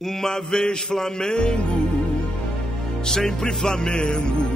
Uma vez Flamengo, sempre Flamengo.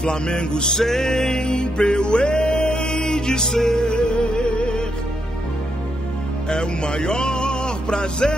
Flamengo sempre eu hei de ser. É o maior prazer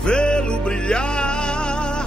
vê-lo brilhar,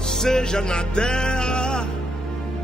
seja na terra,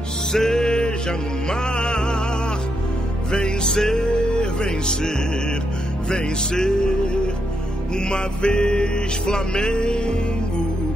seja no mar. Vencer, vencer, vencer uma vez Flamengo,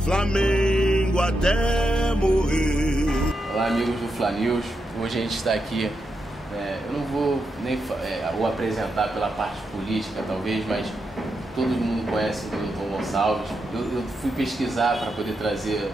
Flamengo até morrer. Olá, amigos do Flanews. Hoje a gente está aqui. É, eu não vou nem é, o apresentar pela parte política, talvez, mas todo mundo conhece o Milton Gonçalves. Eu, eu fui pesquisar para poder trazer,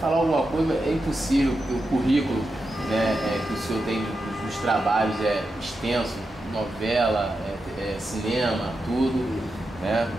falar alguma coisa, é impossível, porque o currículo né, é, que o senhor tem dos trabalhos é extenso novela, é, é, cinema, tudo né?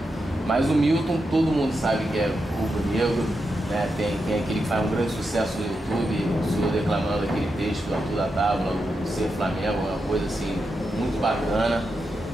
Mas o Milton, todo mundo sabe que é rubro-negro, né? Tem, tem aquele que faz um grande sucesso no YouTube, o senhor declamando aquele texto do Arthur da Tábua, o Ser Flamengo, uma coisa assim muito bacana.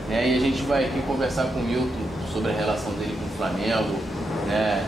Né? E a gente vai aqui conversar com o Milton sobre a relação dele com o Flamengo, né?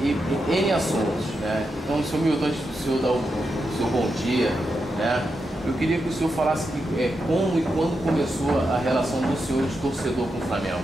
E, e N assuntos, né? Então, senhor Milton, antes do senhor dar o, o seu bom dia, né? Eu queria que o senhor falasse é, como e quando começou a relação do senhor de torcedor com o Flamengo.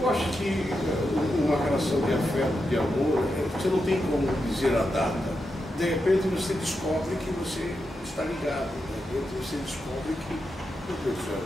Eu acho que eh, uma relação de afeto, de amor, você não tem como dizer a data. De repente você descobre que você está ligado, de repente você descobre que, meu Deus do céu,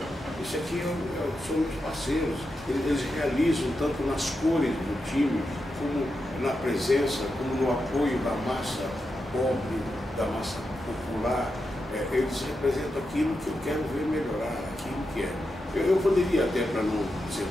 isso aqui é, é, são os parceiros, eles, realizam tanto nas cores do time, como na presença, como no apoio da massa pobre, da massa popular. É, eles representam aquilo que eu quero ver melhorar, aquilo que é. Eu, eu poderia até, para não dizer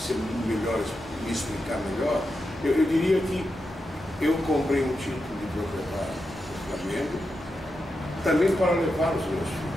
ser melhor, me explicar melhor, eu, eu diria que eu comprei um título de proprietário do Flamengo também para levar os meus filhos.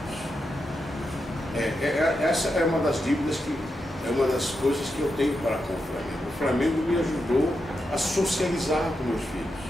É, é, é, essa é uma das dívidas que é uma das coisas que eu tenho para com o Flamengo. O Flamengo me ajudou a socializar com meus filhos,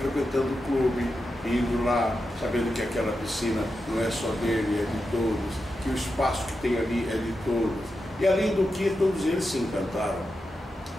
frequentando o clube, indo lá, sabendo que aquela piscina não é só dele, é de todos, que o espaço que tem ali é de todos e além do que, todos eles se encantaram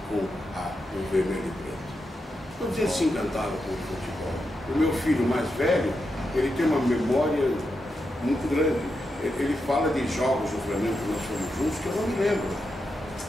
com o vermelho e preto. Todos eles se encantaram com o futebol. O meu filho mais velho, ele tem uma memória muito grande. Ele, fala de jogos do Flamengo que nós fomos juntos, que eu não me lembro.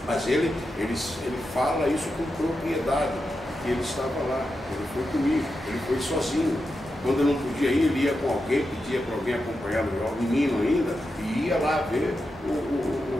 Mas ele, ele, ele fala isso com propriedade, que ele estava lá, ele foi comigo, ele foi sozinho. Quando eu não podia ir, ele ia com alguém, pedia para alguém acompanhar o menino ainda, e ia lá ver o, o,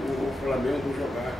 Flamengo jogar.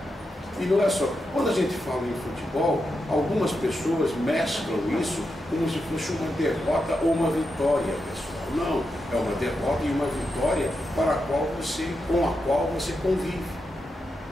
E não é só. Quando a gente fala em futebol, algumas pessoas mesclam isso como se fosse uma derrota ou uma vitória, pessoal. Não, é uma derrota e uma vitória para a qual você, com a qual você convive.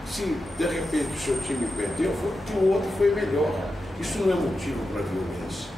Se de repente o seu time perdeu, foi porque o outro foi melhor. Isso não é motivo para violência.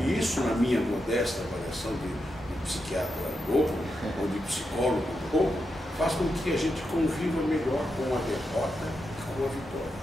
E isso, na minha modesta avaliação de, de psiquiatra novo, ou de psicólogo novo, faz com que a gente conviva melhor com a derrota e com a vitória.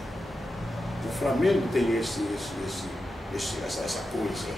O Flamengo tem esse, esse, esse, esse essa, essa, coisa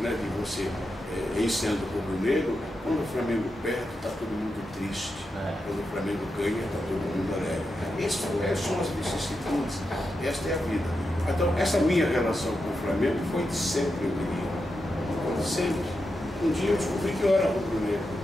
né, de você, é, em sendo rubro-negro, quando o Flamengo perde, está todo mundo triste. É. Quando o Flamengo ganha, está todo mundo alegre. Essas são as vicissitudes, esta é a vida. Então, essa minha relação com o Flamengo foi de sempre, eu diria sempre. Um dia eu descobri que eu era rubro-negro.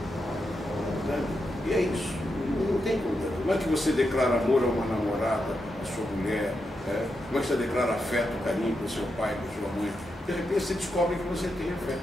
Né? E é isso. Não tem como. Como é que você declara amor a uma namorada, a sua mulher? É? Como é que você declara afeto, carinho para o seu pai, para sua mãe? De repente você descobre que você tem afeto.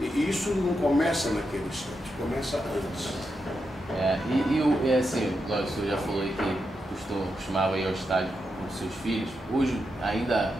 E isso não começa naquele instante, começa antes. É, e, e é assim, o senhor já falou aí que costumava ir ao estádio com seus filhos. Hoje ainda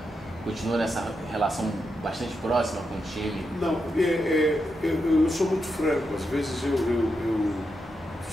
continua nessa relação bastante próxima com o time? Não, é, é, eu, eu, sou muito franco. Às vezes eu, eu, eu,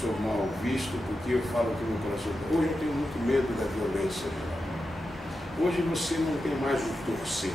sou mal visto porque eu falo que no coração. Hoje eu tenho muito medo da violência. Hoje você não tem mais o torcer.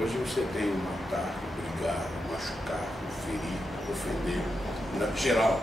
Hoje você tem o matar, o brigar, o machucar, o ferir, ofender, na, geral,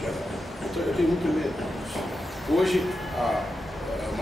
geral. Então eu tenho muito medo disso. Hoje há,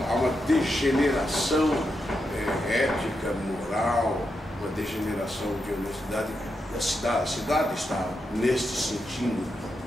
há uma degeneração é, ética, moral, uma degeneração de honestidade. A cidade, a cidade está, neste sentido,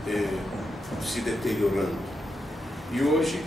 é, se deteriorando. E hoje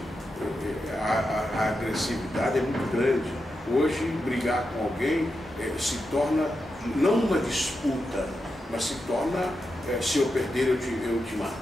a, a, a agressividade é muito grande. Hoje, brigar com alguém é, se torna não uma disputa, mas se torna, é, se eu perder, eu te, eu te mato.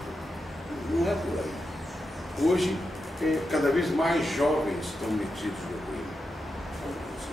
Não é por aí. Hoje, é, cada vez mais jovens estão metidos no crime.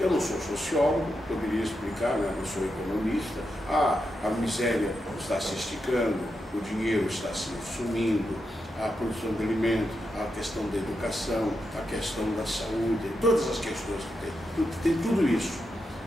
Eu não sou sociólogo, poderia explicar, né? não sou economista. Ah, a miséria está se esticando, o dinheiro está se sumindo, a produção de alimentos, a questão da educação, a questão da saúde, todas as questões que tem. Tem tudo isso.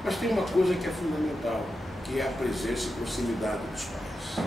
Mas tem uma coisa que é fundamental, que é a presença e proximidade dos pais.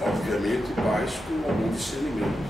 Obviamente, pais com algum discernimento.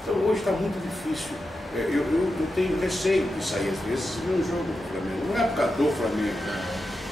Então hoje está muito difícil. É, eu, eu, eu, tenho receio de sair às vezes ver um jogo do Flamengo. Não é por causa do Flamengo,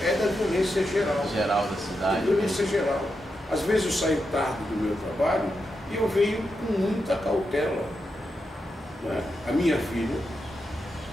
é da violência geral. Geral da cidade. Da violência geral. Às vezes eu saio tarde do meu trabalho e eu venho com muita cautela. Né? A minha filha,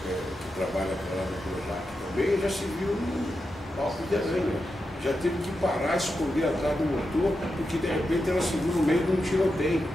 é, que trabalha lá no Projac também, já se viu no palco de aranha. Já teve que parar, esconder atrás do motor, porque de repente ela se viu no meio de um tiroteio.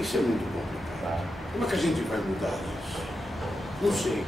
Isso é muito complicado. Como é que a gente vai mudar isso? Não sei.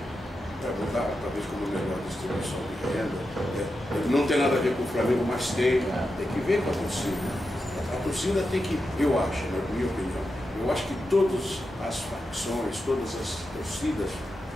Vai mudar, talvez com uma melhor distribuição de renda. É, não tem nada a ver com o Flamengo, mas tem. Tem que ver com a torcida a torcida tem que, eu acho, na minha opinião, eu acho que todas as facções, todas as torcidas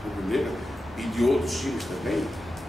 rubro-negras e de outros times também,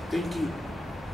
tem que,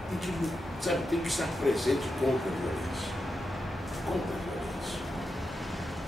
tem que, sabe, tem que estar presente contra a violência. Contra a violência.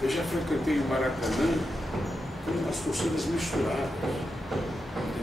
Eu já frequentei o Maracanã umas torcidas misturadas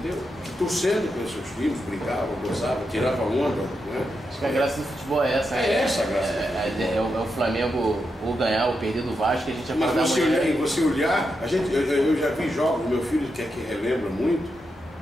entendeu? Torcendo pelos seus times, brincavam, gozavam, tiravam onda. Né? Acho que a graça do futebol é essa. É né? essa a graça. É, é, é, o, é, o, Flamengo ou ganhar ou perder do Vasco, a gente Mas você olhar, você olhar, a gente, eu, eu, já vi jogos, meu filho que é que relembra muito,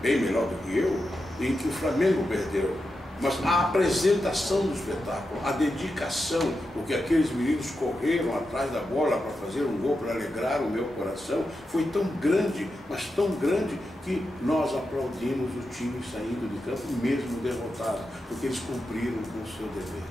bem melhor do que eu, em que o Flamengo perdeu mas a apresentação do espetáculo, a dedicação, porque aqueles meninos correram atrás da bola para fazer um gol, para alegrar o meu coração, foi tão grande, mas tão grande, que nós aplaudimos o time saindo de campo, mesmo derrotado, porque eles cumpriram com o seu dever.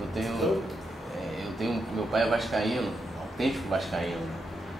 Eu tenho, então, é, eu tenho meu pai é vascaíno, autêntico vascaíno,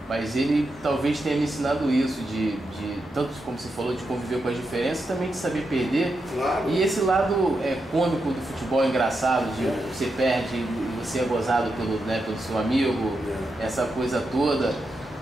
mas ele talvez tenha me ensinado isso, de, de tanto como você falou, de conviver com as diferenças, também de saber perder. Claro. E esse lado é, cômico do futebol engraçado, de é. você perde e você é gozado pelo, né, pelo seu amigo, é. essa coisa toda.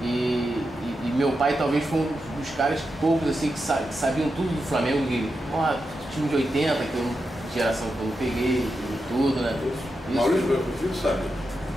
E, e, e, meu pai talvez foi um dos caras poucos assim que, sa, que sabiam tudo do Flamengo, que, ó, time de 80, que eu, geração que eu peguei tudo, né? Isso. Maurício, meu filho sabe,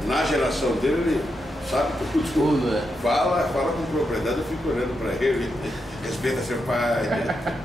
na geração dele ele sabe tudo. Tudo, né? Fala, fala com propriedade, eu fico olhando para ele, respeita seu pai.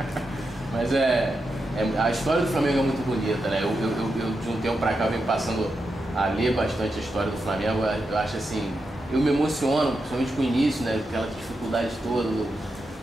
Mas é, é, A história do Flamengo é muito bonita, né? Eu, eu, eu, eu de um tempo para cá venho passando a ler bastante a história do Flamengo. Eu acho assim. Eu me emociono, principalmente com o início, né? Aquela dificuldade toda do,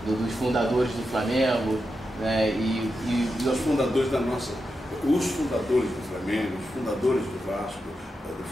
do, dos fundadores do Flamengo. Né? E, e, e os fundadores da nossa. Os fundadores do Flamengo, os fundadores do Vasco,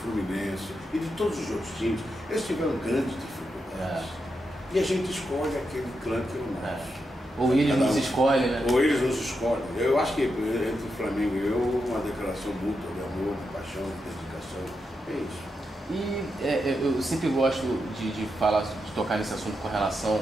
Fluminense e de todos os outros times, eles tiveram grandes dificuldades. É. E a gente escolhe aquele clã que é o nosso. Ou eles nos um, escolhem, né? Ou eles nos escolhem. Eu acho que entre o Flamengo e eu, uma declaração mútua de amor, de paixão, de dedicação. É isso. E é, é, eu sempre gosto de, de, falar, de tocar nesse assunto com relação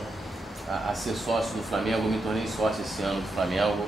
a, a, ser sócio do Flamengo. Eu me tornei sócio esse ano do Flamengo.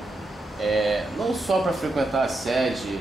É, não só para frequentar a sede,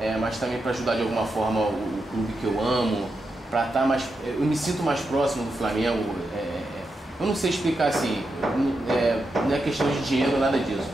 é, mas também para ajudar de alguma forma o, o clube que eu amo, para estar tá mais. Eu me sinto mais próximo do Flamengo. É, é, eu não sei explicar assim, é, não é questão de dinheiro, nada disso.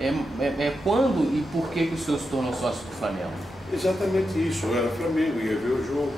É, é, é, quando e por que, que o senhor se tornou sócio do Flamengo? Exatamente isso, eu era Flamengo, ia ver o jogo.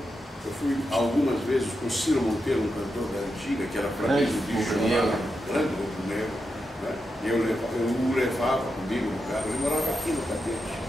Eu fui algumas vezes com Ciro Monteiro, um cantor da antiga, que era Flamengo de Negro, grande Rubro Negro. Né? Eu, eu o levava comigo no carro, ele morava aqui no Catete.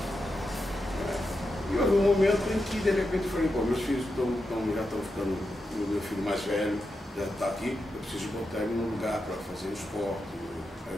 E houve um momento em que, de repente, falei, pô, meus filhos tão, tão, já estão ficando, o meu filho mais velho já está aqui, eu preciso botar ele num lugar para fazer esporte,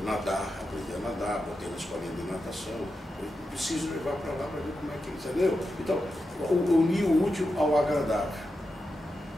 nadar, aprender a nadar, botei na escolinha de natação, eu preciso levar para lá para ver como é que ele, entendeu? Então, unir o útil ao agradável.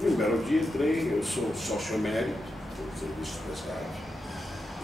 E um belo dia entrei, eu sou sócio emérito, do serviço prestado,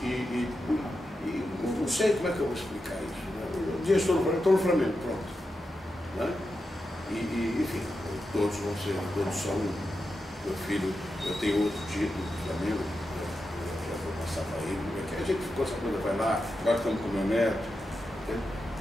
e, e, e, não sei como é que eu vou explicar isso. Né? Um dia estou no, estou no Flamengo, pronto. Né? E, e, enfim, todos vão ser, todos são. Meu filho, eu tenho outro título do Flamengo, já vou passar para ele, como é que é. a gente ficou essa coisa, vai lá, agora estamos com o meu neto,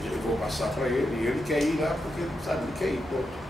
eu vou passar para ele, e ele quer ir lá porque sabe, ele quer ir, ponto.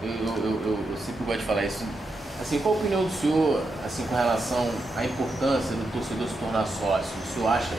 Eu, eu, eu, eu sempre gosto de falar isso. Assim, qual a opinião do senhor assim, com relação à importância do torcedor se tornar sócio? O senhor acha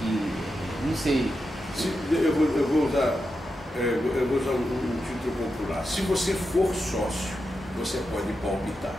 que, não sei... Se, eu, vou, eu vou usar, eu vou usar um, título popular. Se você for sócio, você pode palpitar.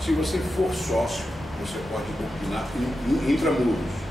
Se você for sócio, você pode opinar intramuros.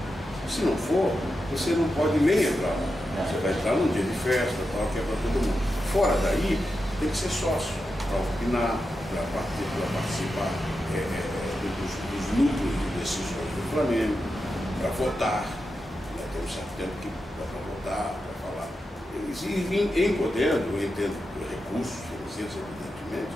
Se não for, você não pode nem entrar. Você vai entrar num dia de festa, tal, que é para todo mundo. Fora daí, tem que ser sócio para opinar, para participar é, é, é dos, dos, núcleos de decisões do Flamengo, para votar. Né? Tem um certo tempo que para votar, em, em podendo, eu entendo recursos financeiros, evidentemente,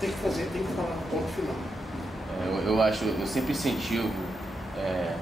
tem que fazer, tem que falar, ponto final. É, eu, eu acho, eu sempre incentivo. É,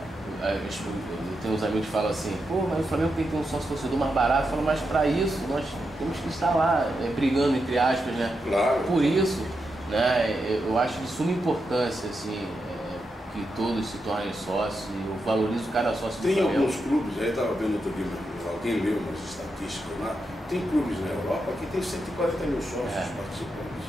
eu tenho uns amigos que falam assim, pô, mas o Flamengo tem que ter um sócio torcedor mais barato. Eu falo, mas para isso nós temos que estar lá é, brigando, entre aspas, né? Claro. Por isso, né, eu acho de suma importância, assim, é, que todos se tornem sócios e eu valorizo cada sócio Tem alguns clubes, aí estava vendo outro dia, alguém leu umas estatísticas lá, tem clubes na Europa que tem 140 mil sócios é. participantes.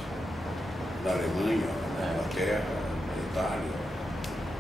Na Alemanha, na é. Inglaterra, na Itália,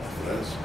na França.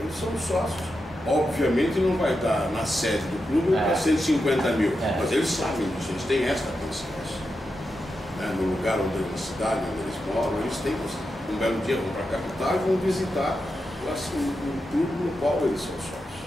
Eles são sócios. Obviamente não vai estar na sede do clube é. para 150 mil, é. mas eles sabem disso, eles têm esta consciência. Né? No lugar onde na cidade onde eles moram, eles têm um belo dia vão para a capital e vão visitar assim, um, clube no qual eles são sócios.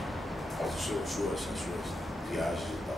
Fazem suas, suas, suas viagens e tal.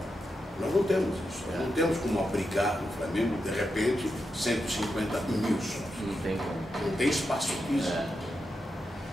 Nós não temos isso. Nós não temos como abrigar no Flamengo, de repente, 150 mil sócios. Não tem como. Não tem espaço físico.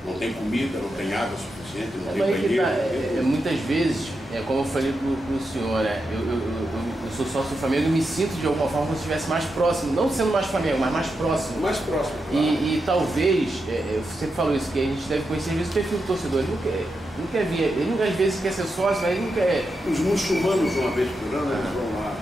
É não tem comida, não tem água suficiente, não é, tem banheiro. É, é, muitas vezes, é como eu falei para o senhor, né? Eu, eu, eu, eu, sou sócio do Flamengo e me sinto de alguma forma como se estivesse mais próximo, não sendo mais Flamengo, mas mais próximo. Mais próximo. Claro. E, e, talvez, é, eu sempre falo isso, que a gente deve conhecer vezes o perfil do torcedor. Ele não quer, não quer vir, ele não, às vezes quer ser sócio, mas ele não quer. Os muçulmanos, uma vez por ano, eles vão lá,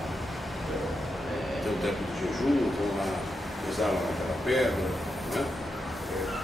é, tem um tempo de jejum, vão lá rezar lá naquela pedra, né?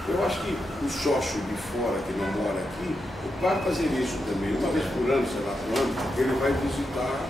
Eu acho que o sócio de fora que não mora aqui vai fazer isso também. Uma vez por ano, sei lá, por ano, ele vai visitar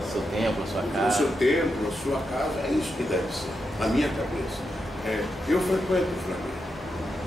o seu templo, a sua casa. O seu templo, a sua casa. É isso que deve ser, na minha cabeça. É, eu frequento o Flamengo.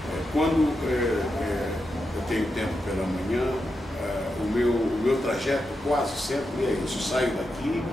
É, quando é, é eu tenho tempo pela manhã, é, o, meu, o meu trajeto quase sempre é isso. Saio daqui,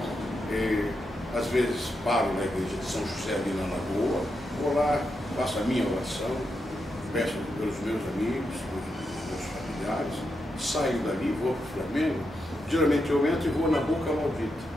é, às vezes paro na igreja de São José ali na Lagoa, vou lá, faço a minha oração, peço pelos meus amigos, pelos meus familiares, saio dali, vou para o Flamengo, geralmente eu entro e vou na boca maldita.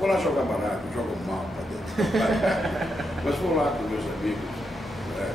Vou lá jogar baralho, jogo mal para dentro. Mas vou lá com meus amigos. É, é,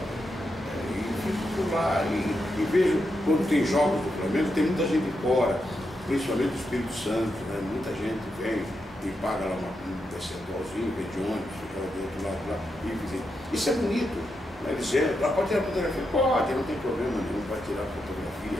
e fico lá e, e, vejo, quando tem jogos do Flamengo, tem muita gente fora, principalmente do Espírito Santo, né? muita gente vem e paga lá uma, um percentualzinho, vem de ônibus, fica lá do outro lado lá, e Isso é bonito. Né? Dizendo, ah, pode tirar fotografia? Pode, não tem problema nenhum, vai tirar fotografia.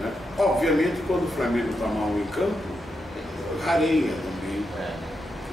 Né? Obviamente, quando o Flamengo está mal em campo, rareia também é.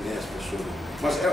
né, as pessoas. Mas é,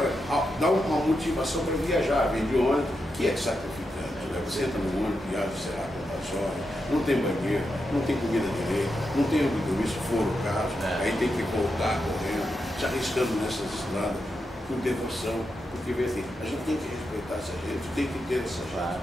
dá uma motivação para viajar, vem de ônibus, que é sacrificante. Né? Você entra no ônibus, viaja, sei lá, quantas horas, não tem banheiro, não tem comida direito, não tem onde dormir, se for o caso, é. aí tem que voltar correndo, se arriscando nessas estradas, com devoção porque vê assim, a gente tem que respeitar essa gente, tem que ter essa gente claro.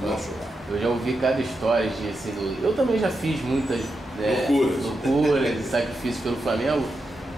do nosso lado. Eu já ouvi cada história de assim, eu também já fiz muitas né, loucuras, loucuras e sacrifícios pelo Flamengo.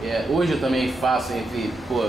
É, hoje eu também faço entre, pô,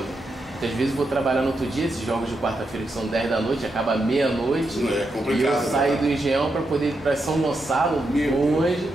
muitas vezes vou trabalhar no outro dia, esses jogos de quarta-feira que são 10 da noite, acaba meia-noite. É complicado. E eu né, saio do Engenhão para poder ir para São Gonçalo, longe.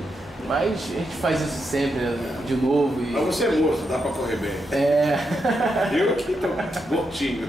Mas a gente faz isso sempre, né? de novo. E... Mas você é moço, dá para correr bem. É. Eu que estou mortinho.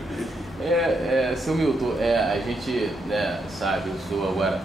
É, é, seu Milton, é, a gente né, sabe, o senhor agora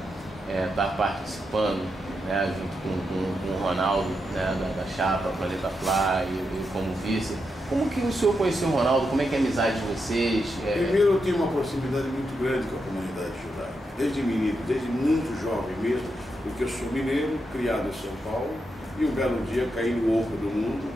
está é, tá participando né, junto com, com, com, o Ronaldo né, da, da chapa Planeta Fly e, e, como vice. Como que o senhor conheceu o Ronaldo? Como é que é a amizade de vocês? É... Primeiro eu tenho uma proximidade muito grande com a comunidade judaica. Desde menino, desde muito jovem mesmo porque eu sou mineiro, criado em São Paulo, e um belo dia caí no oco do mundo,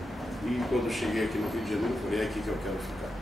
e quando cheguei aqui no Rio de Janeiro, falei, é aqui que eu quero ficar.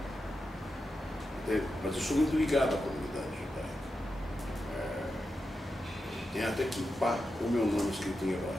Mas eu sou muito ligado à comunidade judaica. É... Tem até que pá o meu nome escrito em herói.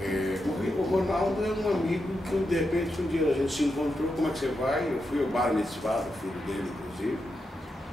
É, o, Ronaldo é um amigo que de repente um dia a gente se encontrou, como é que você vai? Eu fui ao bar Mitzvah, filho dele inclusive,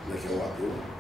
né, que é o ator.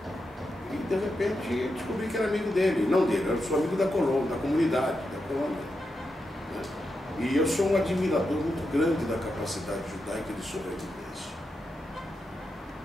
E de repente eu descobri que era amigo dele, não dele, eu sou amigo da colônia, da comunidade, da colônia. Né? E eu sou um admirador muito grande da capacidade judaica de sobrevivência.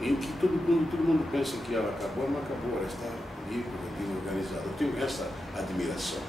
Em que todo mundo, todo mundo pensa que ela acabou, mas acabou, ela está livre, bem organizada. Eu tenho essa admiração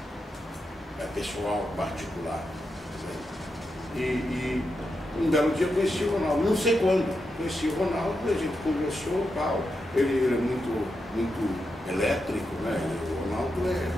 é pessoal, particular. Né? E, e, um belo dia conheci o Ronaldo, não sei quando, conheci o Ronaldo, a gente conversou, tal. Ele, ele é muito, muito elétrico, né? O Ronaldo é,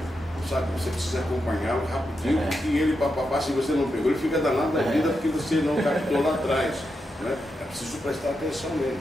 sabe, você precisa acompanhá-lo rapidinho, é. porque ele, papapá, se você não pegou, ele fica danado da é. vida porque você não captou lá atrás. Né? É preciso prestar atenção nele.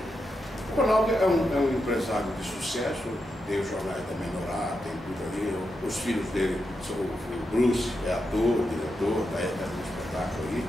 O Ronaldo é um, é um empresário de sucesso, tem os jornais da Menorá, tem tudo ali. Os filhos dele, o Bruce é ator, diretor, está aí no espetáculo aí.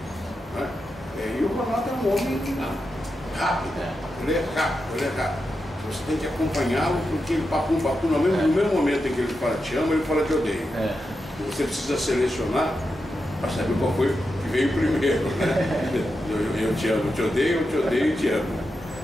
Né? É, e o Ronaldo é um homem rápido, ele é rápido, ele é rápido. Você tem que acompanhá-lo, porque ele papum, papum, no mesmo, no mesmo momento em que ele fala te amo, ele fala te odeio. É. Você precisa selecionar para saber qual foi que veio primeiro. Né? eu, eu, te amo, te odeio, eu te odeio e te amo.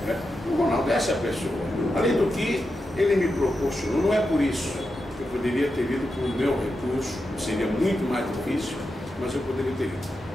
Né? O Ronaldo é essa pessoa. Além do que, ele me proporcionou, não é por isso que eu poderia ter ido com o meu recurso, seria muito mais difícil, mas eu poderia ter ido.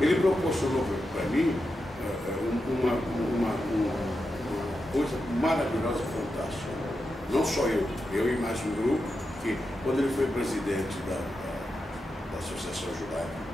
Ele proporcionou para mim uh, uma, uma, uma, uma, coisa maravilhosa, fantástica. Não só eu, eu e mais um grupo, que quando ele foi presidente da, da, da Associação Judaica,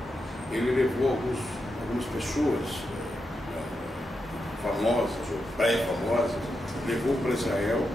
ele levou alguns, algumas pessoas uh, famosas ou pré-famosas, levou para Israel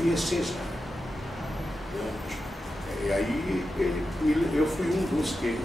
e essência. E aí ele, eu fui um dos que.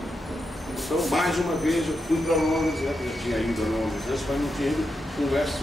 Então, mais uma vez, eu fui para Londres, né, eu tinha ido a Londres antes, mas não tinha ido o West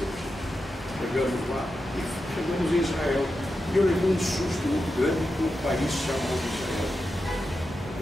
Chegamos lá e chegamos em Israel. E eu levei um susto muito grande com o país chamado Israel.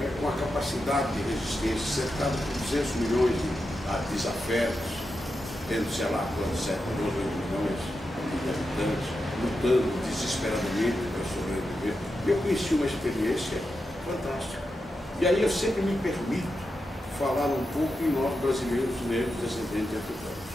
É, com a capacidade de resistência, cercado por 200 milhões de desafetos, tendo, sei lá, quantos, 7 milhões, 8 milhões de habitantes lutando desesperadamente para sobreviver. Eu conheci uma experiência fantástica. E aí eu sempre me permito falar um pouco em nós brasileiros negros descendentes de africanos.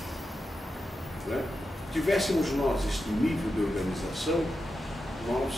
Né? Tivéssemos nós este nível de organização, nós,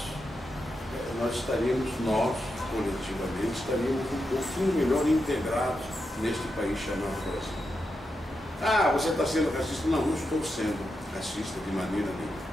eh, nós estaríamos, nós, coletivamente, estaríamos um pouquinho melhor integrados neste país chamado Brasil. Ah, você está sendo racista? Não, não estou sendo racista de maneira nenhuma.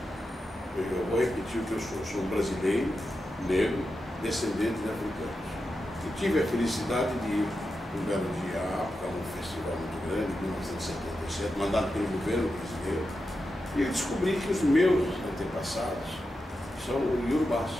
Eu vou repetir o que eu sou. Sou um brasileiro, negro, descendente de africanos. E tive a felicidade de ir um belo dia à África, um festival muito grande, em 1977, mandado pelo governo brasileiro. E eu descobri que os meus antepassados são iorubás.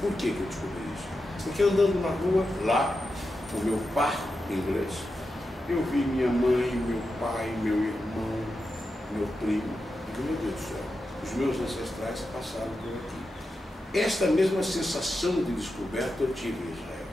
Por que, que eu descobri isso? Porque andando na rua, lá, o meu par inglês, eu vi minha mãe, meu pai, meu irmão, meu primo. Digo, meu Deus do céu, os meus ancestrais passaram por aqui. Esta mesma sensação de descoberta eu tive em Israel.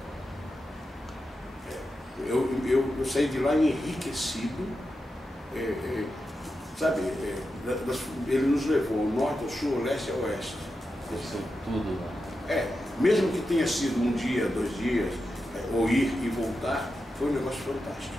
É, eu, eu, eu, saí de lá enriquecido, é, é, sabe, é, ele nos levou ao norte, ao sul, ao leste e ao oeste. Tudo. Né? É, mesmo que tenha sido um dia, dois dias, é, ou ir e voltar, foi um negócio fantástico.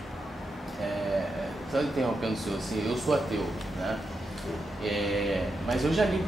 É, só interrompendo o senhor, assim, eu sou ateu, né? É, mas eu já li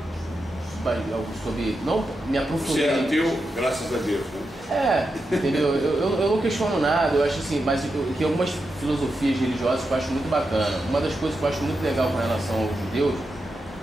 algo sobre. Não me aprofundei. Você é ateu, graças a Deus, né? É, entendeu? Eu, eu, eu, não questiono nada, eu acho assim, mas tem algumas filosofias religiosas que eu acho muito bacana. Uma das coisas que eu acho muito legal com relação aos judeus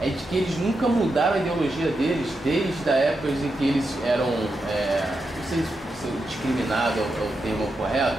é de que eles nunca mudaram a ideologia deles desde a época em que eles eram. É, não sei se discriminado é o termo correto,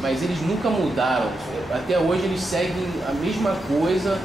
mas eles nunca mudaram. Até hoje eles seguem a mesma coisa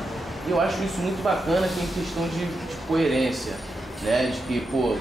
eu acho isso muito bacana que em questão de, de, coerência, né? De que, pô,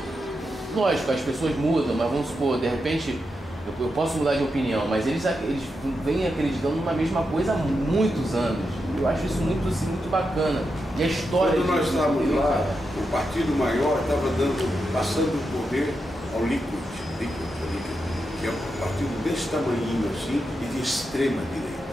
lógico, as pessoas mudam, mas vamos supor, de repente, eu, eu posso mudar de opinião, mas eles, eles vêm acreditando numa mesma coisa há muitos anos. Eu acho isso muito, assim, muito bacana. E a história. Quando nós estávamos lá, o partido maior estava dando, passando o poder ao Likud, Likud, Likud, que é um partido desse tamanho assim e de extrema direita.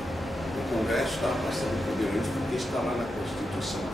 O Congresso estava passando o poder antes porque está lá na Constituição.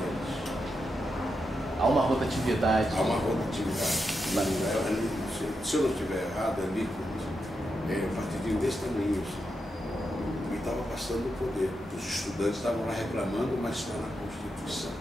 Há uma rotatividade. Há uma rotatividade. se, se eu não estiver errado, é líquido, é um partidinho desse tamanho. Assim. E estava passando o poder. Os estudantes estavam lá reclamando, mas está na Constituição.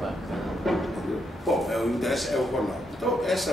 Entendeu? Bom, é, o interesse é o Ronaldo. Então, essa,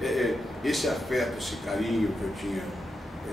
é, é, esse afeto, esse carinho que eu tinha,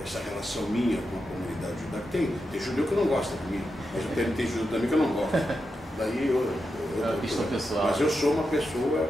essa relação minha com a comunidade judaica, tem, tem judeu que não gosta de mim, mas tem, tem judeu também que eu não gosto. Daí eu, eu, É pessoal. Mas eu sou uma pessoa,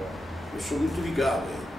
eu sou muito ligado. a ele.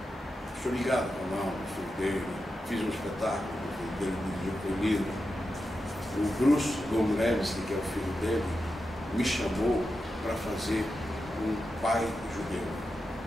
Sou ligado ao Ronaldo, dele, fiz um espetáculo, o dele dirigiu comigo. O Bruce Gomlevski, que é o filho dele, me chamou para fazer um pai judeu.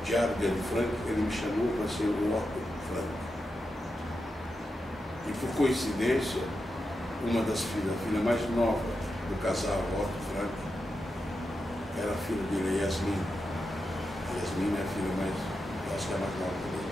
Diário de Anne Frank, ele me chamou para ser o Otto Frank. E por coincidência, uma das filhas, a filha mais nova do casal Otto Frank, era a filha dele, Yasmin. Yasmin é a filha mais, eu acho que é a mais nova dele.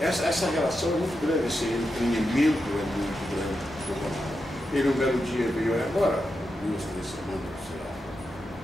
Essa, essa relação é muito grande, esse empreendimento é muito grande do Ronaldo. Ele um belo dia veio, agora, duas, três semanas, sei lá,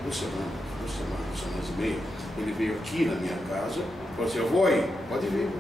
duas semanas, duas semanas, duas semanas e meia, ele veio aqui na minha casa, falou assim, eu vou aí, pode vir.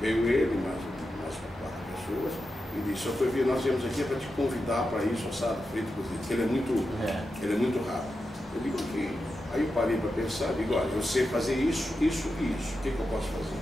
Veio ele, mais, mais quatro pessoas, e disse, eu vir, nós viemos aqui para te convidar para isso, assado, frito, cozido, porque ele é muito, É. ele é muito rápido. Eu digo, ok. Aí eu parei para pensar, digo, olha, eu sei fazer isso, isso e isso, o que, que eu posso fazer?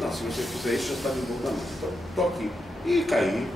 Não, se você fizer isso, já está de volta não. Então, aqui. E caí,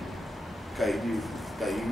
caí, de, caí,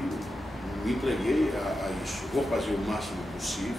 me entreguei a, a isso. Vou fazer o máximo possível,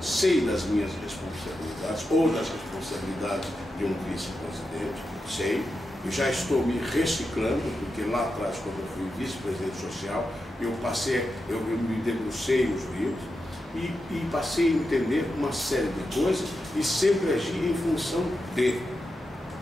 sei das minhas responsabilidades, ou das responsabilidades de um vice-presidente, sei. E já estou me reciclando, porque lá atrás, quando eu fui vice-presidente social, eu passei, eu me debrucei os livros e, e passei a entender uma série de coisas e sempre agir em função de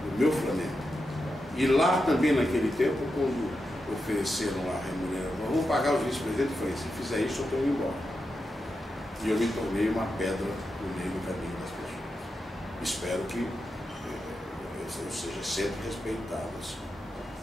do meu Flamengo. E lá também naquele tempo, quando ofereceram a remuneração, vamos pagar os vice-presidentes, eu falei, se fizer isso eu estou indo embora. E eu me tornei uma pedra no meio do caminho das pessoas. Espero que eh, eu, eu seja sempre respeitado. assim.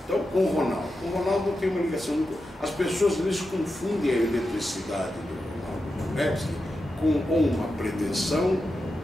Então, com o Ronaldo. Com o Ronaldo eu tenho uma ligação. As pessoas eles confundem a eletricidade do Levski com ou uma pretensão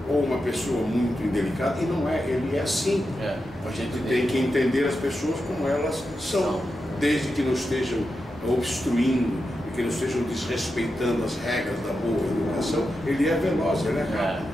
ou uma pessoa muito indelicada, e não é, ele é assim. É, A gente tem que entender as pessoas como elas são, São. desde que não estejam obstruindo e que não estejam desrespeitando as regras da boa educação. Ele é veloz, ele é rápido.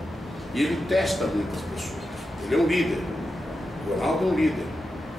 E ele testa muitas pessoas. Ele é um líder. O Ronaldo é um líder.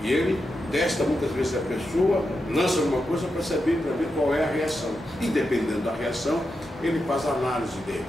E ele testa muitas vezes a pessoa, lança alguma coisa para saber, para ver qual é a reação. E dependendo da reação, ele faz a análise dele.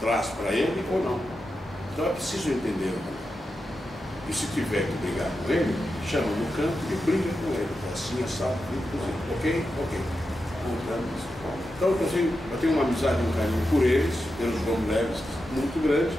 Traz para ele ou não. Então é preciso entender. E se tiver que brigar com ele, chama no canto e briga com ele. Assim, assado, inclusive. Ok? Ok. Então eu tenho, eu tenho uma amizade e um carinho por eles, pelos Gomes muito grande,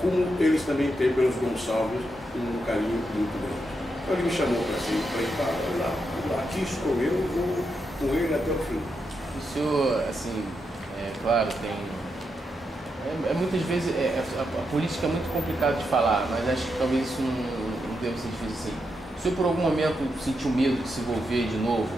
como eles também têm pelos Gonçalves um carinho muito grande. Então ele me chamou para si, falei, pá, olha lá, lá, aqui eu, vou com ele até o fim. O senhor, assim, é claro, tem. É, é muitas vezes. é- é- a, a política é muito complicado de falar, mas acho que talvez isso não, não deva ser difícil assim. O senhor, por algum momento, sentiu medo de se envolver de novo?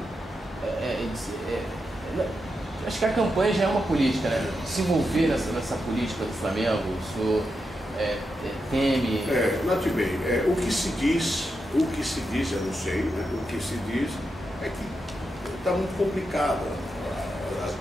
É, é, acho que a campanha já é uma política, né? Se envolver nessa, nessa política do Flamengo, o senhor teme. É, note bem, o que se diz, o que se diz, eu não sei, né? o que se diz é que está muito complicado.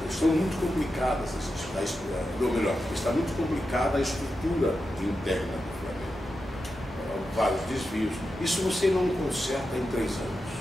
Estão muito complicadas, as, a, estru- ou melhor, está muito complicada a estrutura interna do Flamengo. Vários desvios. Isso você não conserta em três anos.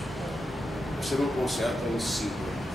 Você não conserta em cinco anos.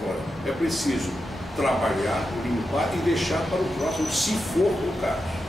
Agora, é preciso trabalhar, limpar e deixar para o próximo, se for o caso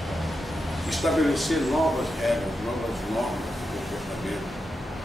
estabelecer novas regras, novas normas de comportamento,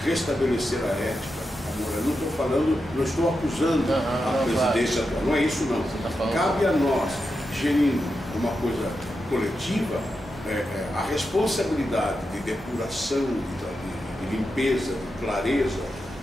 restabelecer a ética, a. Eu não estou falando, não estou acusando Aham, a não, presidência atual, não é isso não. Tá Cabe a nós, gerindo uma coisa coletiva, é, é, a responsabilidade de depuração, de, de- de limpeza, de clareza,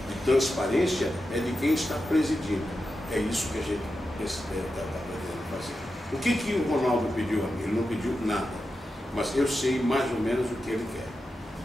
de transparência é de quem está presidindo. É isso que a gente está pretendendo fazer. O que, que o Ronaldo pediu a mim? Ele não pediu nada, mas eu sei mais ou menos o que ele quer.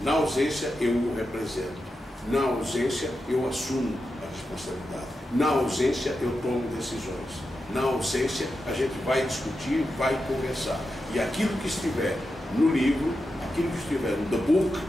Na ausência, eu o represento. Na ausência, eu assumo a responsabilidade. Na ausência, eu tomo decisões. Na ausência, a gente vai discutir, vai conversar. E aquilo que estiver no livro, aquilo que estiver no The Book,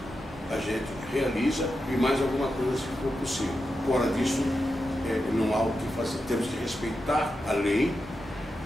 a gente realiza e mais alguma coisa se for possível. Fora disso, é, não há o que fazer. Temos que respeitar a lei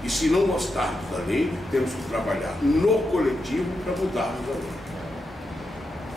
e se não gostarmos da lei, temos que trabalhar no coletivo para mudarmos a lei.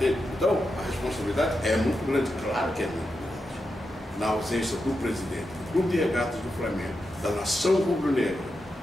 Então, a responsabilidade é muito grande, claro que é muito grande. Na ausência do presidente do Clube de Regatas do Flamengo, da nação rubro-negra,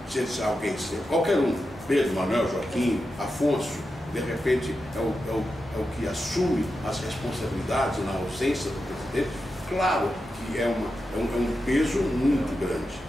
se alguém, se qualquer um, Pedro, Manuel, Joaquim, Afonso, de repente é o, é o, é o que assume as responsabilidades na ausência do presidente, claro que é, uma, é, um, é um peso muito grande.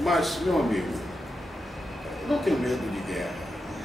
Mas, meu amigo, não tenho medo de guerra,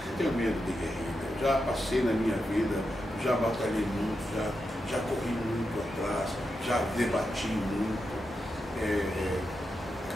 não tenho medo de guerrilha. Já passei na minha vida, já batalhei muito, já, já corri muito atrás, já debati muito. É, é,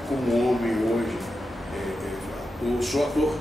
como homem hoje, é, é, eu sou ator.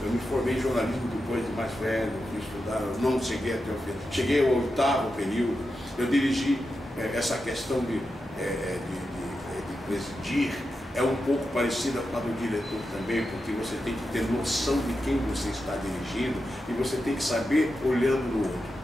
Eu me formei em jornalismo depois de mais velho, fui estudar, não cheguei até o fim. Cheguei ao oitavo período, eu dirigi é, essa questão de, é, de, de, de presidir é um pouco parecida com a do diretor também, porque você tem que ter noção de quem você está dirigindo e você tem que saber olhando no olho.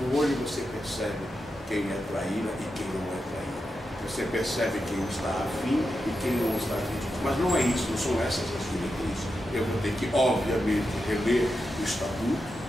No olho você percebe quem é traíra e quem não é traíra. Você percebe quem está afim e quem não está afim. Mas não é isso, não são essas as diretrizes. Eu vou ter que, obviamente, reler o estatuto,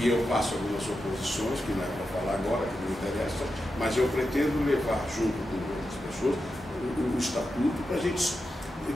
e eu faço algumas oposições, que não é para falar agora, que não interessa, mas eu pretendo levar junto com outras pessoas o, o estatuto para a gente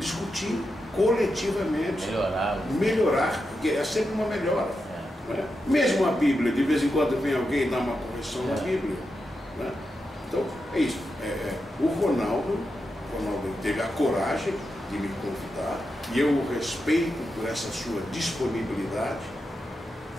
discutir coletivamente. Melhorar. Melhorar, porque é sempre uma melhora. É. Né? Mesmo a Bíblia, de vez em quando vem alguém dar uma correção é. na Bíblia. Né? Então, é isso. É, é, o Ronaldo, o Ronaldo teve a coragem de me convidar e eu o respeito por essa sua disponibilidade.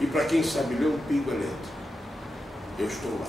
E para quem sabe ler um pingo elétrico, eu estou lá.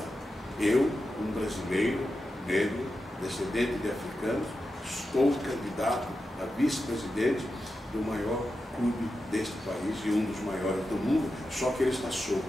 Eu, um brasileiro, negro, descendente de africanos, estou candidato a vice-presidente do maior clube deste país e um dos maiores do mundo, só que ele está solto.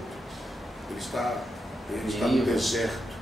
Ele está, ele está no deserto,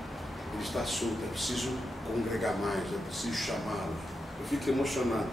ele está solto, é preciso congregar mais, é preciso chamá-lo. Eu fico emocionado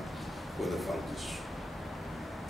quando eu falo disso.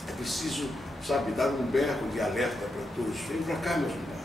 É preciso, sabe, dar um berro de alerta para todos. Vem para cá, meus irmãos.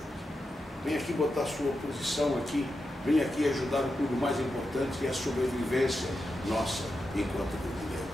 Vem aqui botar sua posição aqui vem aqui ajudar no clube mais importante, que é a sobrevivência nossa enquanto brasileiro.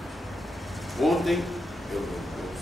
Ontem, eu,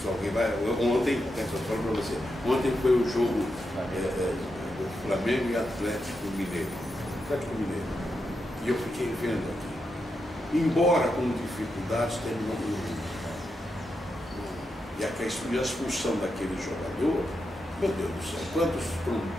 se alguém vai, ontem, para você, ontem foi o jogo é, é, do Flamengo e Atlético Mineiro. Atlético Mineiro. E eu fiquei vendo aqui. Embora com dificuldades, terminou muito. E a expulsão daquele jogador meu Deus do céu, quantos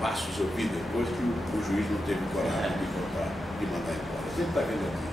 passos eu vi depois que o, o juiz não teve coragem de botar, de mandar embora. A gente está vendo aqui.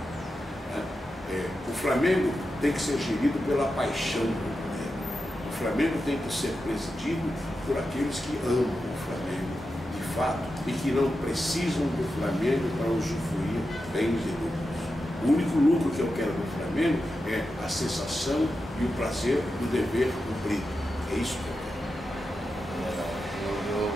Né? É, o Flamengo tem que ser gerido pela paixão do. O Flamengo tem que ser presidido por aqueles que amam o Flamengo, de fato, e que não precisam do Flamengo para usufruir bens e lucros. O único lucro que eu quero do Flamengo é a sensação e o prazer do dever cumprido. É isso que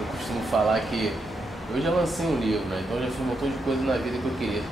eu costumo falar que eu já lancei um livro, né? então já fiz um montão de coisa na vida que eu queria.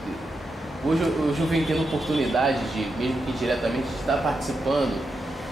Hoje, hoje eu venho tendo oportunidade de, mesmo que diretamente, de estar participando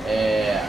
é,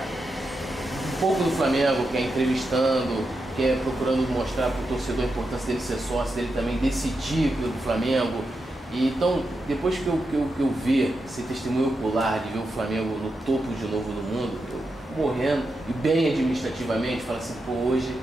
pouco do Flamengo, que é entrevistando, que é procurando mostrar para o torcedor a importância dele ser sócio, dele também decidir pelo Flamengo. E, então, depois que eu, que, eu, que eu ver esse testemunho ocular de ver o Flamengo no topo de novo no mundo, eu morrendo, e bem administrativamente, falo assim, pô, hoje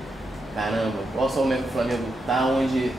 caramba, olha só é que o Flamengo tá onde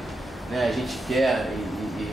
né, a gente quer e, e,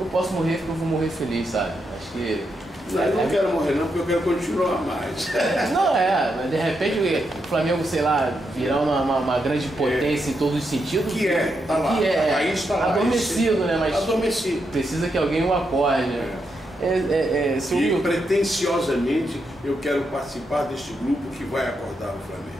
eu posso morrer porque eu vou morrer feliz, sabe? Acho que. Não, eu não quero morrer não, porque eu quero continuar mais. Não, é, mas de repente o Flamengo, sei lá, virar uma, uma, uma grande potência é. em todos os sentidos. Que é, tá lá. Que é, aí está lá. Adormecido, né? Mas adormecido. precisa que alguém o acorde. Né? É. É, é, e eu... pretenciosamente eu quero participar deste grupo que vai acordar o Flamengo.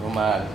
Tomara.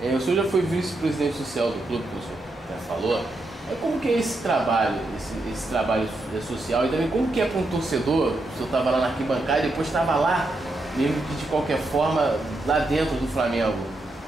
É, o senhor já foi vice-presidente social do clube, como o senhor já falou. É como que é esse trabalho, esse, esse trabalho social e também como que é para um torcedor, o senhor estava lá na arquibancada e depois estava lá, mesmo que de qualquer forma, lá dentro do Flamengo.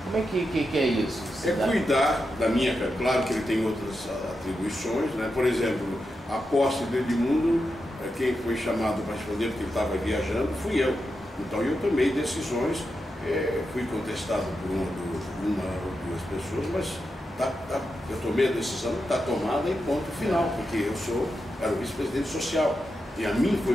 Como é que, que, que é isso? Você é dá... cuidar da minha, claro que ele tem outras atribuições, né? por exemplo, a posse do Edmundo, é, quem foi chamado para responder porque ele estava viajando, fui eu. Então eu tomei decisões é, fui contestado por uma, uma ou duas pessoas, mas tá, tá, eu tomei a decisão, está tomada e ponto final, porque eu sou, era o vice-presidente social. E a mim foi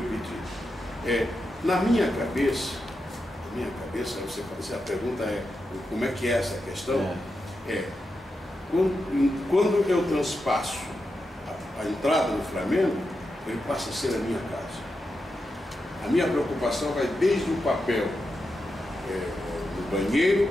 pedido. É, na minha cabeça, na minha cabeça, você, você a pergunta é como é que é essa questão? É, é quando, quando eu transpasso a, a entrada no Flamengo, ele passa a ser a minha casa. A minha preocupação vai desde o papel é, no banheiro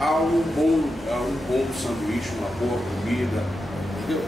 ao bom, a um bom sanduíche, uma boa comida, entendeu?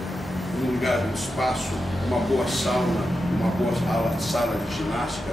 Um lugar, um espaço, uma boa sauna, uma boa sala, sala de ginástica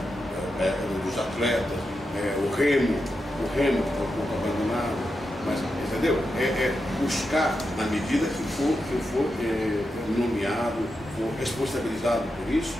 é, é, dos atletas, é, o remo, o remo que está um pouco abandonado, mas, entendeu? É, é, buscar, na medida que for, que for é, nomeado, for responsabilizado por isso,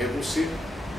é você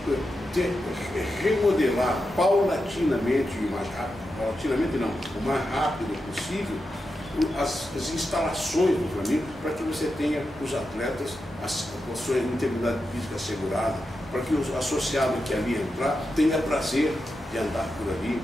é, ter, é, remodelar paulatinamente e mais rápido, paulatinamente não, o mais rápido possível, as, as, instalações do Flamengo para que você tenha os atletas as, a sua integridade física assegurada, para que o associado que ali entrar tenha prazer de andar por ali,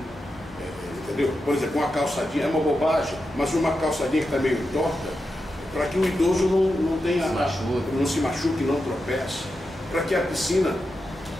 entendeu? Por exemplo, uma calçadinha, é uma bobagem, mas uma calçadinha que está meio torta, para que o idoso não, não tenha. Se machuque. Não se machuque, não tropece. Para que a piscina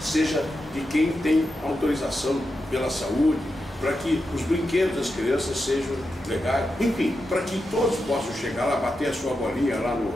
seja de quem tem autorização pela saúde, para que os brinquedos das crianças sejam legais, enfim, para que todos possam chegar lá, bater a sua bolinha lá no,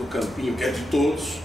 no campinho, que é de todos,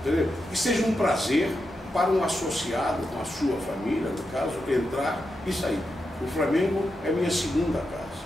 entendeu? E seja um prazer para um associado com a sua família, no caso, entrar e sair. O Flamengo é minha segunda casa.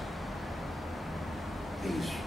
É isso.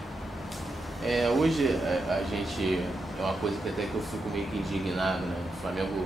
É, hoje a, a, gente. É uma coisa que até que eu fico meio que indignado, né? O Flamengo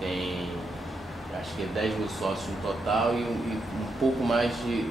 tem acho que é 10 mil sócios no total e, e um pouco mais de.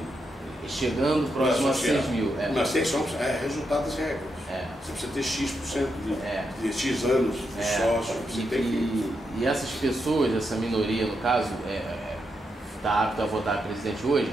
chegando próximo a 6 mil. É. Nós temos somos é, resultados regras. É. Você precisa ter X% de, é. de X anos de é. sócio. Você e, tem que... e essas pessoas, essa minoria no caso, é, está apto a votar presidente hoje,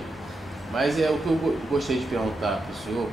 mas é o que eu gostaria de perguntar para o senhor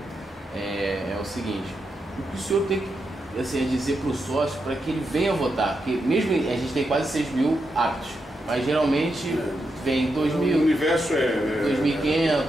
é, é, o seguinte, o que o senhor tem que assim, dizer para o sócio para que ele venha votar? Porque mesmo a gente tem quase 6 mil aptos, mas geralmente vem 2 mil. O universo é. 2.500. É,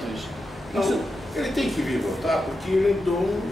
Não, ele tem que vir votar porque ele é dono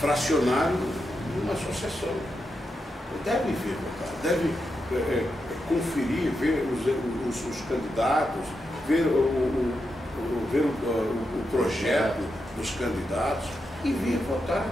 fracionário de uma associação. Ele deve vir votar, deve. É, é conferir, ver os, os, os candidatos, ver, o, o, o ver o, projeto dos candidatos e vir votar,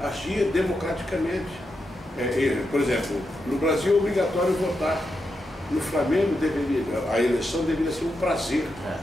agir democraticamente. É, é, por exemplo, no Brasil é obrigatório votar. No Flamengo deveria, a eleição deveria ser um prazer. É.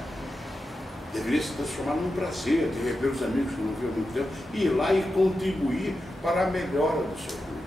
Deveria se transformar num prazer de rever os amigos que não viu há muito tempo, ir lá e contribuir para a melhora do seu clube.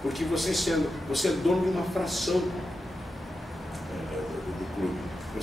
Porque você sendo, você é dono de uma fração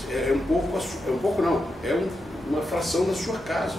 é, é um pouco, é um pouco não, é um, uma fração da sua casa.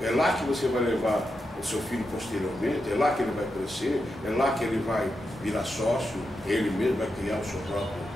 É lá que você vai levar o seu filho posteriormente, é lá que ele vai crescer, é lá que ele vai virar sócio, ele mesmo vai criar o seu próprio,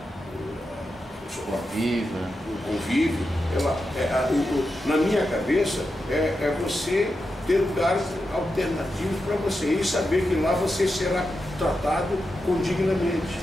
o convívio. O convívio. É lá, é, a, o, na minha cabeça, é, é você ter lugares alternativos para você e saber que lá você será tratado condignamente.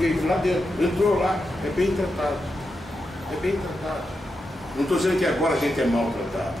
E lá dentro, entrou lá, é bem tratado é bem tratado. Não estou dizendo que agora a gente é maltratado.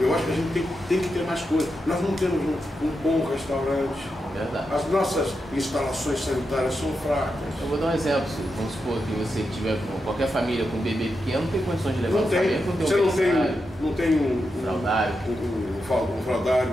Eu acho que a gente tem, tem que ter mais coisas. Nós não temos um, um bom restaurante. Verdade. As nossas instalações sanitárias são fracas. Eu vou dar um exemplo. Vamos supor que você tiver qualquer família com um bebê pequeno, não tem condições de levar não tem. Você não tem, não tem um, um fraudário. Um, um, um fraudário.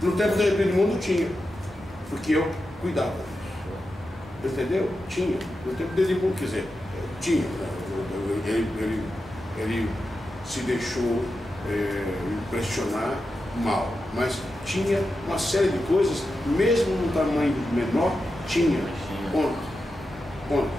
No tempo do mundo tinha. Porque eu cuidava. Entendeu? Tinha. No tempo mundo, quer dizer, tinha. Ele, ele, ele se deixou é, impressionar mal. Mas tinha uma série de coisas, mesmo num tamanho menor, tinha. Ponto. Ponto.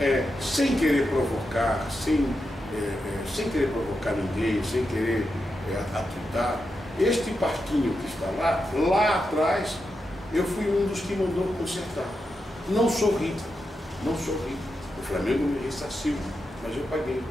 É, sem querer provocar, sem, é, é, sem querer provocar ninguém, sem querer é, atritar, este parquinho que está lá, lá atrás, eu fui um dos que mandou consertar. Não sou rico, não sou rico. O Flamengo me ressarciu mas eu paguei.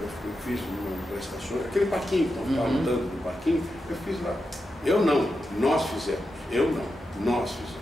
Eu, fiz uma prestação, aquele parquinho, então, uhum. falando do parquinho, eu fiz lá. Eu não, nós fizemos. Eu não, nós fizemos.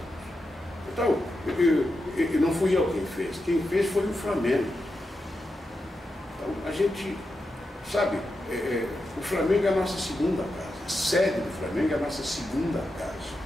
Então, eu, eu, eu, não fui eu quem fez, quem fez foi o Flamengo. Então, a gente, sabe, é, é, o Flamengo é a nossa segunda casa. sede do Flamengo é a nossa segunda casa.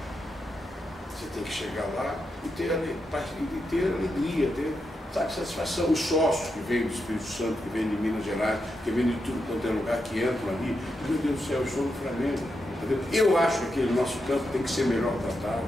Você tem que chegar lá e ter, e ter alegria, ter sabe, satisfação. Os sócios que vêm do Espírito Santo, que vêm de Minas Gerais, que vêm de tudo quanto é lugar, que entram ali, meu Deus do céu, eu sou do Flamengo. Entendeu? Eu acho que aquele nosso campo tem que ser melhor tratado.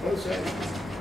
Falando sério.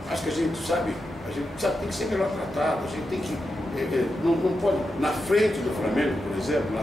Acho que a gente sabe, a gente sabe, tem que ser melhor tratado, a gente tem que. É, é, não, não pode, na frente do Flamengo, por exemplo, na,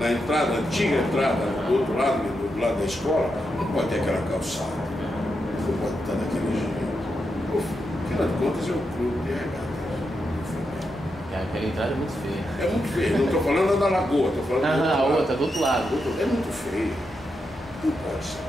na entrada, na antiga entrada do outro lado, do, do lado da escola, não pode ter aquela calçada. Não pode estar daquele jeito. Afinal de contas, é o clube de regata. Aquela entrada é muito feia. É muito feia. Não estou falando da lagoa, estou falando ah, do a outra, do outro lado. É muito feia. Não pode ser.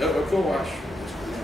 É, é o que eu acho.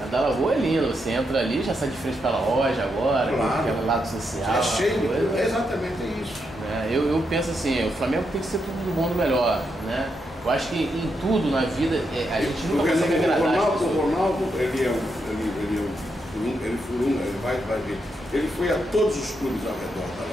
A da lagoa é linda, você entra ali, já sai de frente pela loja agora, claro. aquele lado social. É cheio, é exatamente isso. É, eu, eu penso assim, o Flamengo tem que ser tudo do bom do melhor, né? Eu acho que em tudo na vida é, a gente nunca consegue agradar. O Ronaldo, o Ronaldo ele, é um, ele, ele, é um, ele, um, ele vai, vai ver. Ele foi a todos os clubes ao redor da.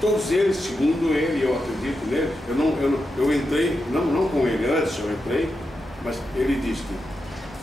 Todos eles, segundo ele, eu acredito nele, eu, não, eu, eu entrei, não, não com ele antes, eu entrei, mas ele disse que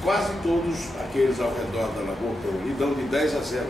quase todos aqueles ao redor da Lagoa ali dão de 10 a 0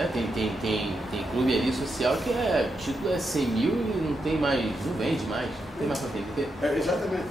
é, tem, tem, tem, tem clube ali social que é título é 100 mil e não tem mais, não vende mais, não tem mais para vender. É, exatamente,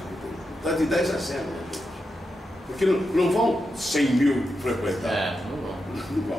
está de 10 a 0. Né, Porque não, não vão 100 mil frequentar. É, não vão.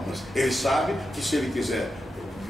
Mas ele sabe que se ele quiser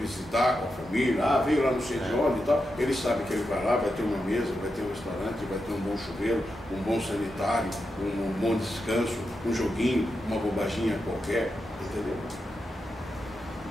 visitar com a família, ah, veio lá no centro de e tal, ele sabe que ele vai lá, vai ter uma mesa, vai ter um restaurante, vai ter um bom chuveiro, um bom sanitário, um, um bom descanso, um joguinho, uma bobaginha qualquer, entendeu?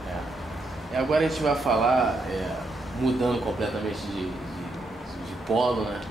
É. E agora a gente vai falar, é, mudando completamente de, de, de polo, né?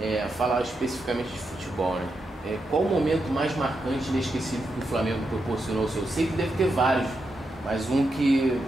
É, falar especificamente de futebol, né? É, qual o momento mais marcante e inesquecível que o Flamengo proporcionou ao seu? Eu sei que deve ter vários, mas um que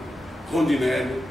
Rondinelli,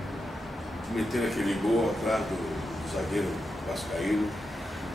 metendo aquele gol atrás do, do zagueiro Vascaíno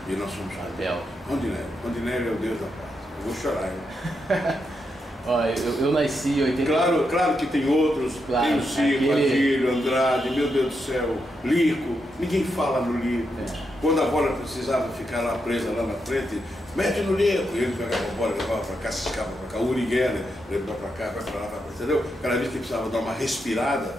e nós fomos Abel. Rondinelli. Rondinelli é o Deus da paz. Eu vou chorar, hein? Olha, eu, eu, nasci em 80. Claro, claro que tem outros, claro, tem o Cico, aquele... Adílio, Andrade, meu Deus do céu, Lico, ninguém fala no Lico. É. Quando a bola precisava ficar lá presa lá na frente, mete no Lico, ele pegava a bola, levava para cá, ciscava para cá, o Uriguela, levava para cá, vai para lá, vai para entendeu? Cada vez que precisava dar uma respirada,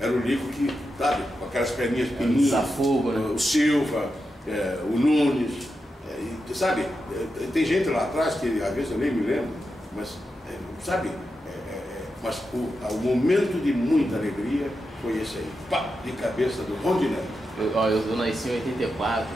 era o Lico que, sabe, com aquelas perninhas pequenininhas. Safogo, né? O Silva, é, o Nunes, é, e, sabe, é, tem gente lá atrás que às vezes eu nem me lembro, mas, é, sabe, é, é, mas o, o, momento de muita alegria foi esse aí, pá, de cabeça do Rondinelli. Eu, ó, eu, eu nasci em 84,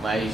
mas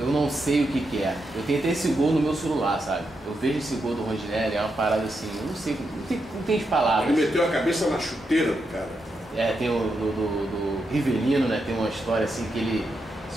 eu não sei o que, que é. Eu tenho até esse gol no meu celular, sabe? Eu vejo esse gol do Rondinelli, é uma parada assim, eu não sei, não tem, não tem palavras. Ele meteu a cabeça na chuteira do cara. É, tem o do, do, do Rivelino, né? Tem uma história assim que ele.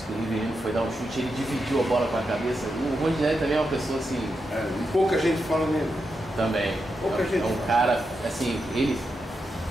Que o Rivelino foi dar um chute, ele dividiu a bola com a cabeça. O Rondinelli também é uma pessoa assim. É, pouca gente fala nele. Também. Pouca é, gente. É um cara, assim, ele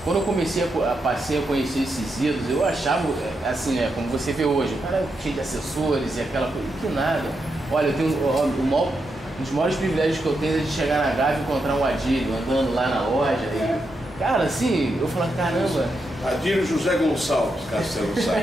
quando eu comecei a, passei a conhecer esses ídolos, eu achava, é, assim, né, como você vê hoje, o cara cheio de assessores e aquela coisa, que nada. Olha, eu tenho o, o maior, um dos maiores privilégios que eu tenho é de chegar na Gávea e encontrar um Adílio andando lá na loja. E, cara, assim, eu falo, caramba. Adílio José Gonçalves, não sabe.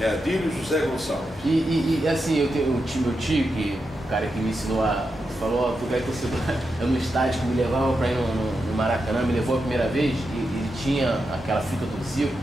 É Adílio José Gonçalves. E, e, e assim, eu tenho o meu tio, que, o cara que me ensinou a. Falou, ó, tu vai torcedor. Eu no estádio que me levava pra ir no, no, no Maracanã, me levou a primeira vez e, tinha aquela fita do Zico,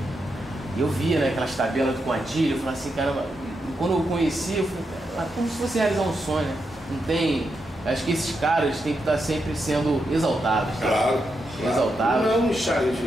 e eu via né, aquelas tabelas do Quadilho, eu falava assim, caramba, quando eu conhecia, eu falei, ah, como se fosse realizar um sonho, né? Não tem. Acho que esses caras têm que estar sempre sendo exaltados. Tá? Claro, claro. Exaltados. Não, Charles,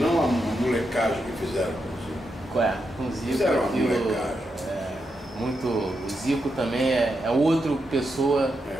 não a molecagem que fizeram com o Zico. É? Com o Zico. Fizeram uma molecagem. É, muito. O Zico também é, é outra pessoa é,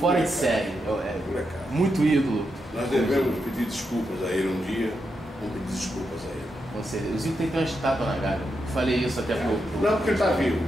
fora de série. É, é muito ídolo. Nós devemos pedir desculpas a ele um dia Vamos pedir desculpas a ele. Com certeza. O Zico tem que ter uma estátua na Gávea. Falei isso até pro. Não, porque ele está vivo.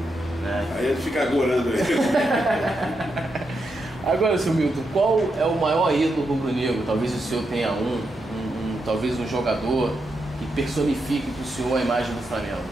É. Aí ele fica agorando ele. Agora, seu Milton, qual é o maior ídolo rubro-negro? Talvez o senhor tenha um, um, um, talvez um jogador que personifique para o senhor a imagem do Flamengo.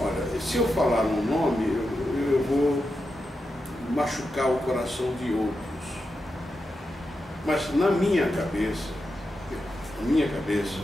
Olha, se eu falar um nome, eu, eu vou machucar o coração de outros. Mas na minha cabeça, na minha cabeça,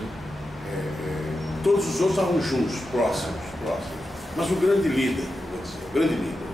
é, é, todos os outros estavam juntos, próximos, próximos. Mas o grande líder, vou dizer, o grande líder,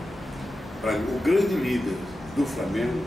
para mim, o grande líder do Flamengo,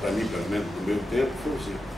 para mim, pelo menos no meu tempo, foi o Zico.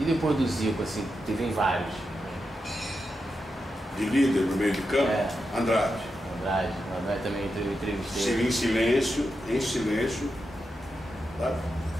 E depois do Zico, assim, teve vários. De líder no meio de campo, É. Andrade. Andrade, Andrade também entrevistei. Sim, em silêncio, em silêncio, tá?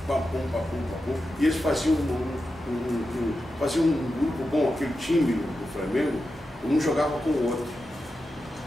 papum, papum, papum. E eles faziam um, um, um- faziam um grupo bom, aquele time do Flamengo, um jogava com o outro.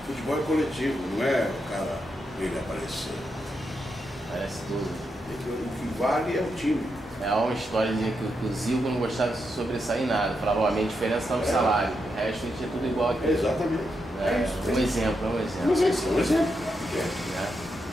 Futebol é coletivo, não é o cara ele aparecer. Parece tudo. É O que vale é o time. É uma história dizia que, o- Zico não gostava de sobressair nada. Falava, ó, a minha diferença tá no É. salário. O resto tinha tudo igual aqui. Exatamente. É, É isso. um exemplo, é um exemplo. Mas é isso, é um exemplo. É. né?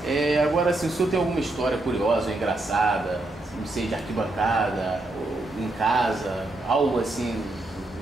É, agora, assim, o senhor tem alguma história curiosa engraçada, não sei, de arquibancada, ou em casa, algo assim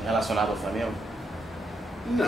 relacionado ao Flamengo? Não,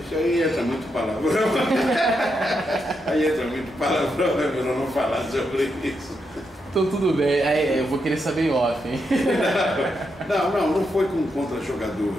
isso aí entra muito palavrão. aí entra muito palavrão, é melhor não falar sobre isso. Então tudo bem, Aí, eu vou querer saber em off, hein? Não, não, não foi com contra jogadores.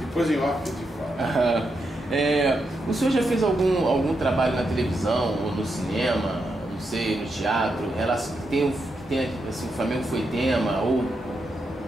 Depois em off a gente fala. É, o senhor já fez algum, algum trabalho na televisão ou no cinema, não sei, no teatro, que tem, tem assim, o Flamengo foi tema, ou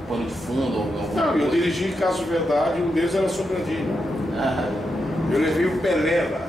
pano de fundo, ou alguma Não, eu dirigi Caso Verdade, um deles era Sobradinho. Ah, Eu levei o Pelé lá.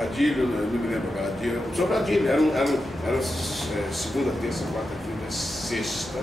Adílio, não me lembro agora, Adílio, Sobradinho, era, era, era é, segunda, terça, quarta, quinta, sexta,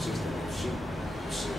sexta, sexta.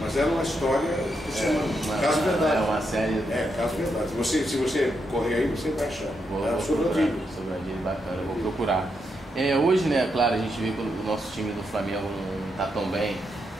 Mas era uma história por semana. uma- Caso Verdade. É uma série. É, caso verdade. Se você, se você correr aí, você vai achar. Vou, Era vou Sobradinho. procurar, Sobradinho, bacana, vou procurar. É, hoje, né, claro, a gente vê que o nosso time do Flamengo não está tão bem,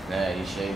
né, a gente aí,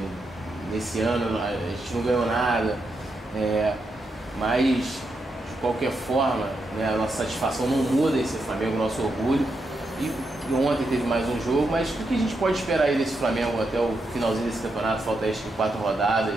nesse ano a gente não ganhou nada, é, mas de qualquer forma, né, a nossa satisfação não muda em ser Flamengo, nosso orgulho. E, ontem teve mais um jogo, mas o que a gente pode esperar aí desse Flamengo até o finalzinho desse campeonato? Falta acho que quatro rodadas.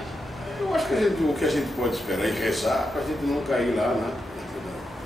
Eu acho que gente- o que a gente pode esperar e rezar para a gente não cair lá né,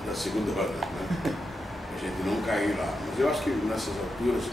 na, na segunda rodada. Né? A gente não cair lá. Mas eu acho que nessas alturas,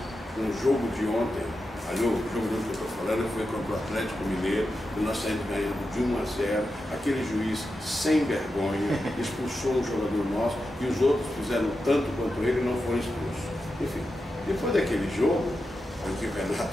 no jogo de ontem, ali o jogo de ontem que eu estou falando foi contra o Atlético Mineiro, e nós saímos ganhando de 1 a 0. Aquele juiz sem vergonha expulsou um jogador nosso e os outros fizeram tanto quanto ele e não foram expulsos. Enfim, depois daquele jogo, em que o Renato,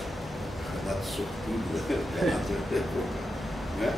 Renato sortudo, Renato né?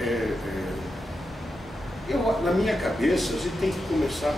É, é, eu, na minha cabeça, a gente tem que começar,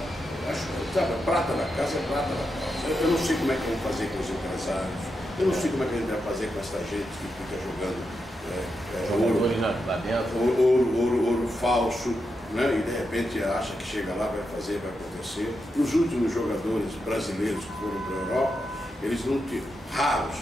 acho, sabe, a prata da casa é prata da casa. Eu, eu não sei como é que vamos fazer com os empresários, eu não sei como é que a gente vai fazer com essa gente que fica jogando é, é, ouro, ouro, ouro, ouro, ouro falso, né? e de repente acha que chega lá, vai fazer, vai acontecer. Os últimos jogadores brasileiros que foram para a Europa, eles não tinham, raros.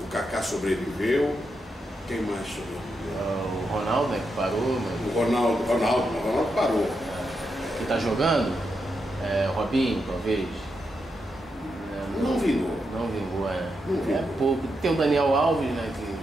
O Kaká sobreviveu, quem mais sobreviveu? Ah, O Ronaldo, né, que parou, mas O Ronaldo, Ronaldo, o Ronaldo parou. que tá jogando, é, Robinho, talvez. É, Não vingou. Não vingou, é. Não vingou. É pouco. Tem o Daniel Alves, né, que,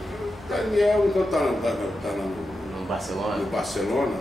Daniel, então está tá, tá lá no, no Barcelona. no Barcelona,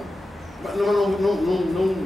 mas não, não, não, não, não,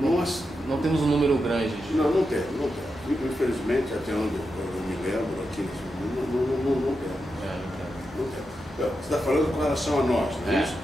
não, Não temos um número grande de. não, não tem, não tem. Infelizmente, até onde eu, me lembro aqui não, não, não, não tem. É, não tem. Não tem. Você está falando com relação a nós, não é É. isso?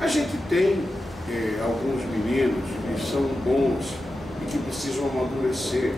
A gente tem eh, alguns meninos que são bons que precisam amadurecer.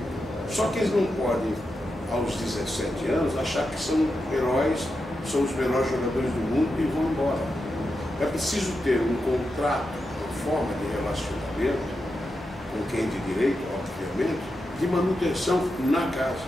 Só que eles não podem, aos 17 anos, achar que são heróis, são os melhores jogadores do mundo e vão embora. É preciso ter um contrato, uma forma de relacionamento com quem de direito, obviamente, de manutenção na casa.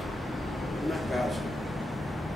Na casa.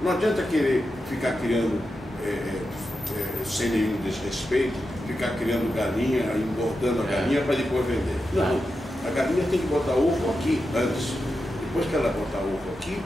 Não adianta querer ficar criando, é, é, é, sem nenhum desrespeito, ficar criando galinha, engordando a É. galinha para depois vender. Não, a galinha tem que botar ovo aqui antes. Depois que ela botar ovo aqui,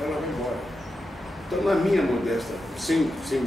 ela vai embora. Então, na minha modesta, sem, sem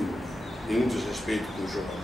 nenhum desrespeito com os jogadores,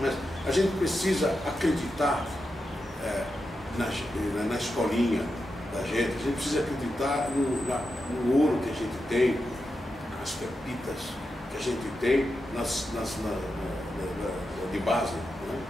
mas a gente precisa acreditar é, na, na, escolinha da gente, a gente precisa acreditar no, na- no ouro que a gente tem, as pepitas que a gente tem nas, nas, na, na- na- de base, né?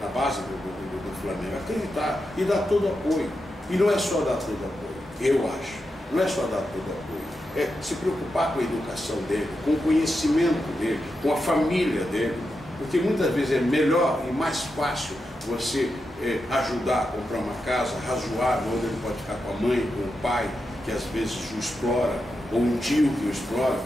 na base do- do Flamengo. Acreditar e dar todo apoio. E não é só dar todo apoio, eu acho. Não é só dar todo apoio. É se preocupar com a educação dele, com o conhecimento dele, com a família dele. Porque muitas vezes é melhor e mais fácil você é, ajudar a comprar uma casa razoável, onde ele pode ficar com a mãe, com o pai, que às vezes o explora, ou um tio que o explora,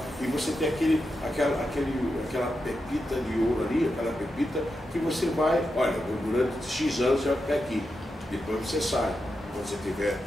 e você tem aquele, aquela, aquele, aquela pepita de ouro ali, aquela pepita que você vai, olha, durante X anos você vai ficar aqui, depois você sai. Quando você tiver,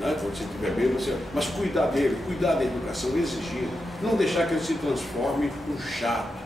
né, quando você tiver bem, você. Mas cuidar dele, cuidar da educação, exigir. Não deixar que ele se transforme num chato.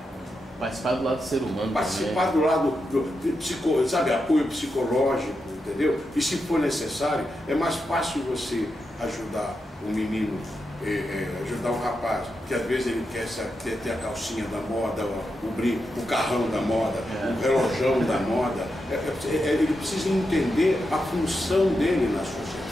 Participar do lado do ser humano. Participar também. do lado do, psico, sabe, apoio psicológico, entendeu? E se for necessário, é mais fácil você ajudar um menino é, é, ajudar um rapaz que às vezes ele quer ter, ter a calcinha da moda, o, o brinco, o carrão da moda, é. o relojão da moda. É, é, ele precisa entender a função dele na sociedade.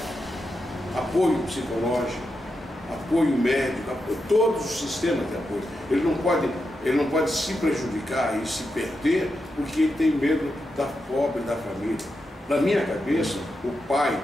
Apoio psicológico, apoio médico, apoio, todos os sistemas de apoio. Ele não pode, ele não pode se prejudicar e se perder porque ele tem medo da pobre da família. Na minha cabeça, o pai,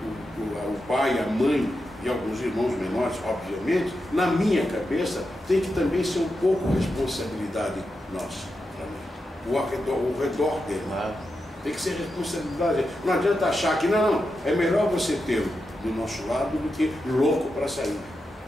o, o, o pai, a mãe, e alguns irmãos menores, obviamente, na minha cabeça, tem que também ser um pouco responsabilidade nossa, o redor, o redor dele. Tem que ser responsabilidade. Não adianta achar que, não, não, é melhor você ter do nosso lado do que louco para sair.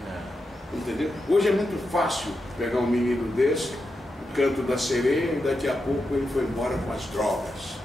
É. Entendeu? Hoje é muito fácil pegar um menino desse, o canto da sereia, e daqui a pouco ele foi embora com as drogas.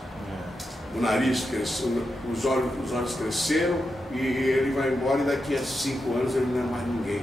É. O nariz cresceu, os olhos, os olhos cresceram, e ele vai embora e daqui a cinco anos ele não é mais ninguém.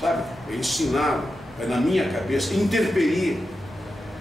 Sabe? É ensiná-lo, é na minha cabeça, interferir,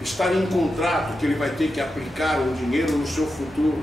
estar em contrato que ele vai ter que aplicar um dinheiro no seu futuro,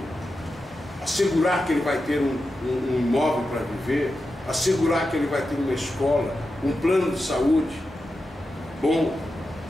assegurar que ele vai ter um, um, um imóvel para viver, assegurar que ele vai ter uma escola, um plano de saúde bom,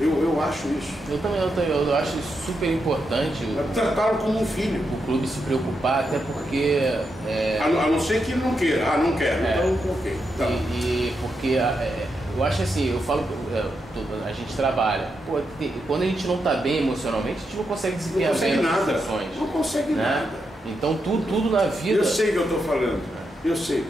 eu, eu acho isso. Eu também, eu, também, eu acho super importante. Tratá-lo como um filho. O clube se preocupar, até porque. É... A, a, não ser que ele não queira. Ah, não quero. É. Então, ok. Tá. E, e, porque é, eu acho assim, eu falo, é, a gente trabalha. Pô, quando a gente não está bem emocionalmente, a gente não consegue desempenhar não consegue bem nada. as funções. Não consegue né? nada. Então tudo, tudo na vida. Eu sei que eu estou falando. Eu sei.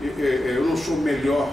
Eu, eu não sou melhor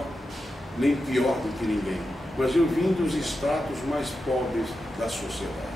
nem pior do que ninguém mas eu vim dos estratos mais pobres da sociedade.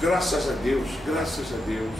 Graças a Deus, graças a Deus,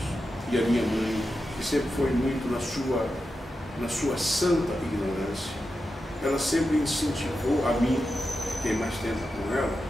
e a minha mãe, que sempre foi muito na sua, na sua santa ignorância, ela sempre incentivou a mim, tem mais tempo com ela,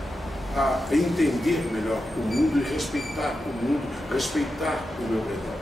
a entender melhor o mundo e respeitar o mundo, respeitar o meu redor.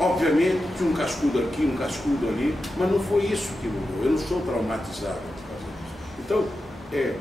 Obviamente que um cascudo aqui, um cascudo ali, mas não foi isso que mudou. Eu não sou traumatizado por causa disso. Então, é,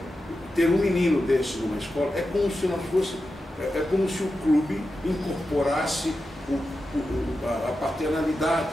ter um menino desse numa escola é como se nós fosse, é, é como se o clube incorporasse o, o, a, a, paternalidade.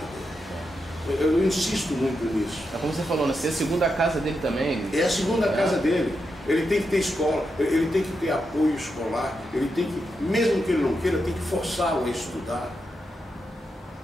Eu, eu, insisto muito nisso. É como você falou, né? Ser a segunda casa dele também. É a segunda é. casa dele. Ele tem que ter escola, ele tem que ter apoio escolar, ele tem que, mesmo que ele não queira, tem que forçá-lo a estudar,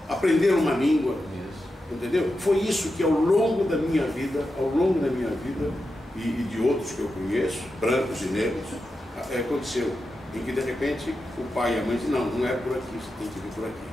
aprender uma língua. Isso. Entendeu? Foi isso que ao longo da minha vida, ao longo da minha vida, e, e de outros que eu conheço, brancos e negros, é, aconteceu. Em que de repente o pai e a mãe dizem, não, não é por aqui, você tem que vir por aqui.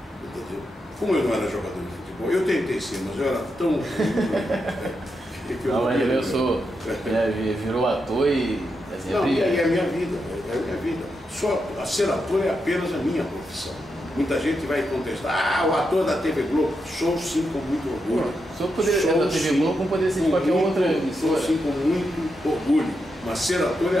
Entendeu? Como eu não era jogador de futebol, eu tentei ser, mas eu era tão ruim. eu não, mas eu sou. É, virou ator e. É não, e é a minha vida, é a minha vida. Só, a ser ator é apenas a minha profissão. Muita gente vai contestar, ah, o ator da TV Globo. Sou sim com muito orgulho. Sou poderia ser da TV Globo, como poderia ser de qualquer muito, outra emissora. Sou sim com muito orgulho. Mas ser ator é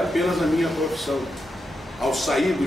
apenas a minha profissão. Ao sair do,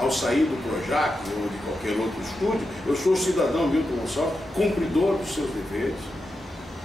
ao sair do Projac ou de qualquer outro estúdio, eu sou cidadão Milton Gonçalves, cumpridor dos seus deveres,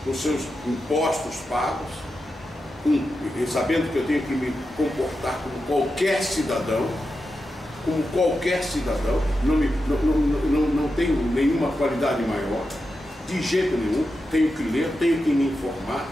dos seus impostos pagos, com, sabendo que eu tenho que me comportar como qualquer cidadão, como qualquer cidadão, não, me, não, não, não, tenho nenhuma qualidade maior, de jeito nenhum, tenho que ler, tenho que me informar,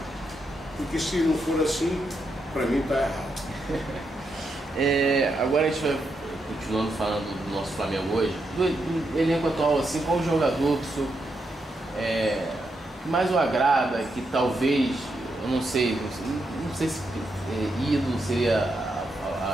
porque se não for assim, para mim está errado. é, agora a gente vai continuando falando do nosso Flamengo hoje, do, do elenco atual, assim, qual jogador que o senhor é, mais o agrada, que talvez, eu não sei, não sei, não sei se é, ídolo seria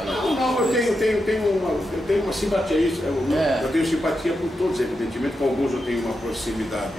não, não, eu tenho, tenho, tenho, uma, eu tenho uma simpatia, eu, é. eu tenho simpatia por todos, evidentemente, com alguns eu tenho uma proximidade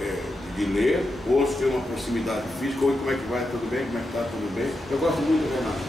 é, de ler, outros tenho uma proximidade física, oi, como é que vai, tudo bem, como é que está, tudo bem. Eu gosto muito do Renato.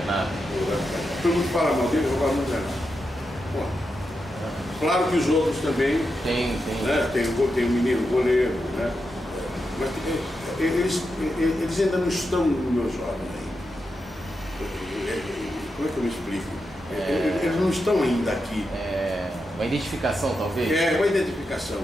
Renato. todo mundo fala mal dele, eu gosto muito do Renato. Bom, Claro que os outros também. Tem, tem. Né? Tem, o- tem o menino goleiro, né? Mas eh, eles, eles ainda não estão nos meus olhos ainda. Como é que eu me explico? É. Eles não estão ainda aqui. É, uma identificação, talvez? É uma identificação.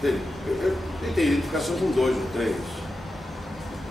Eu, eu, eu tenho identificação com dois ou três.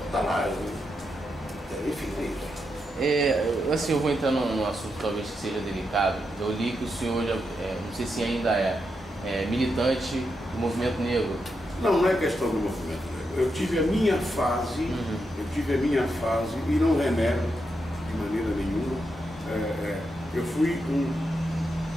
Tá lá. eu- enfim, é isso. É, assim, eu vou entrar num, num assunto talvez que seja delicado. Eu li que o senhor, já, é, não sei se ainda é, é, militante do movimento negro. Não, não é questão do movimento negro. Eu tive a minha fase, Uhum. eu tive a minha fase, e não renego de maneira nenhuma. É, é, eu fui um.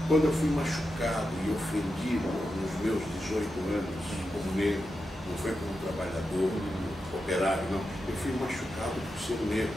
Quando eu fui machucado e ofendido nos meus 18 anos como negro, não foi como trabalhador, como operário, não. Eu fui machucado por ser negro.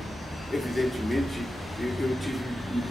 Evidentemente, eu, eu tive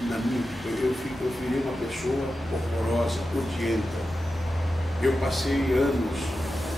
na minha. Eu, eu, eu virei uma pessoa horrorosa, odienta. Eu passei anos,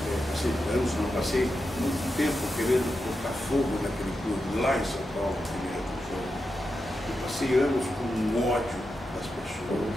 eh, passei anos, não, passei muito tempo querendo tocar fogo naquele clube, lá em São Paulo, naquele anos com ódio das pessoas.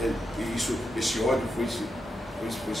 né? E isso, esse ódio foi se, foi, foi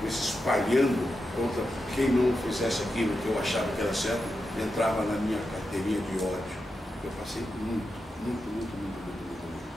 foi se espalhando contra quem não fizesse aquilo que eu achava que era certo, entrava na minha carteirinha de ódio. Eu passei muito, muito, muito, muito, muito, muito, muito.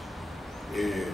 É,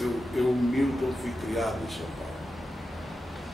eu, eu, Milton, fui criado em São Paulo.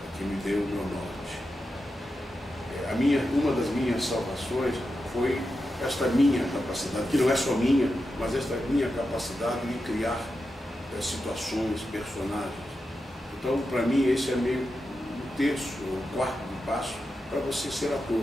Aqui me deu o meu norte. É, A minha, uma das minhas salvações foi esta minha capacidade, que não é só minha, mas esta minha capacidade de criar eh, situações, personagens. Então, para mim, esse é meio um terço, um quarto de passo para você ser ator.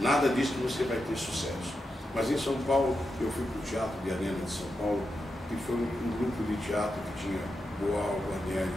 Nada diz que você vai ter sucesso. Mas em São Paulo, eu fui para o Teatro de Arena de São Paulo, que foi um, grupo de teatro que tinha Boal, Guarnieri,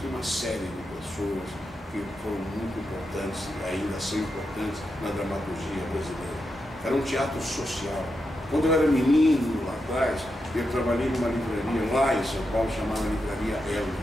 tinha uma série de pessoas que foram muito importantes, ainda são importantes na dramaturgia brasileira. Era um teatro social. Quando eu era menino lá atrás, eu trabalhei numa livraria lá em São Paulo, chamada Livraria Elmer,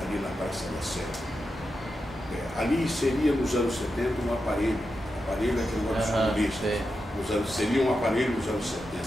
ali na Praça da Sé. É, ali seria nos anos 70 um aparelho, aparelho é aquele negócio Aham, comunista. sei. Nos anos, seria um aparelho nos anos 70.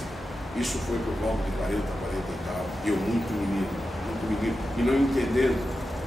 Isso foi por volta de 40, 40 e tal. Eu muito menino, muito menino, e não entendendo,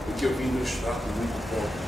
porque eu vim de um extrato muito pobre,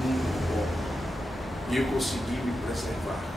muito pobre. E eu consegui me preservar.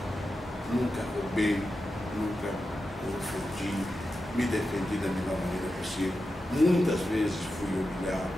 Nunca roubei, nunca ofendi, me defendi da melhor maneira possível. Muitas vezes fui humilhado,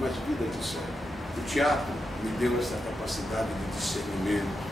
mas vida que segue. O teatro me deu essa capacidade de discernimento.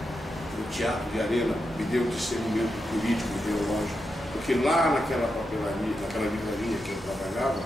O teatro de arena me deu discernimento político, ideológico. Porque lá naquela papelaria, naquela livraria que eu trabalhava,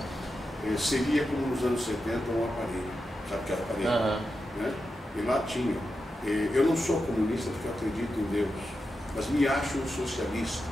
eh, seria como nos anos 70 um aparelho. Sabe que era aparelho? Aham. né? E lá tinha. Eh, Eu não sou comunista porque eu acredito em Deus, mas me acho um socialista.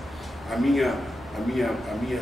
A minha, a minha, a minha,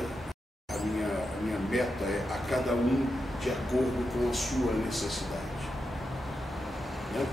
a minha, a minha meta é a cada um de acordo com a sua necessidade. Né?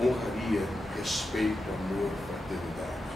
Honraria, respeito, amor, fraternidade.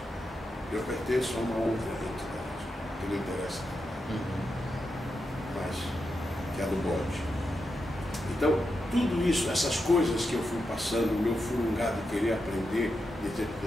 Eu pertenço a uma outra entidade, que não interessa Uhum. mais, que é a do bode. Então, tudo isso, essas coisas que eu fui passando, o meu furungado de querer aprender,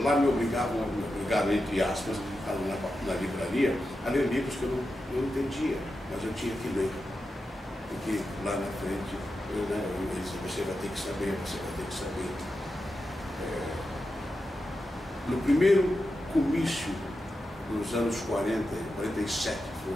lá me obrigavam, me obrigaram, entre aspas, na, na livraria, a ler livros que eu não, eu não entendia, mas eu tinha que ler. Porque lá na frente, eu, né, eu, diziam, você vai ter que saber, você vai ter que saber. É, no primeiro comício dos anos 40, 47 foi,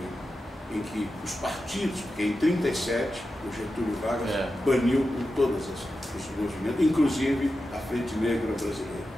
em que os partidos, porque em 37 o Getúlio Vargas É. baniu com todos os movimentos, inclusive a Frente Negra Brasileira.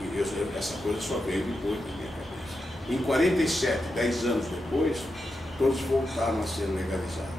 E eu- essa coisa só veio depois da minha cabeça. Em 47, 10 anos depois, todos voltaram a ser legalizados.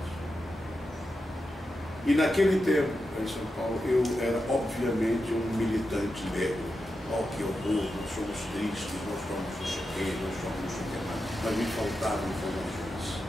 E naquele tempo, em São Paulo, eu era obviamente um militante negro. Oh, que horror, nós somos tristes, nós somos não sei o quê, nós somos não sei o que. Mas me faltavam informações.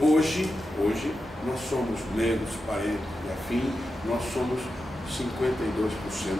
Hoje, hoje, nós somos negros, parentes e afim, nós somos 52%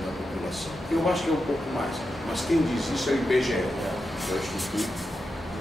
da população. Eu acho que é um pouco mais, mas quem diz isso é o IBGE, né? é o Instituto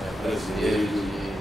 É, brasileiro de.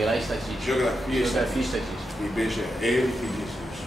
Estatística. Geografia, Geografia e estatística. IBGE, é ele que diz isso.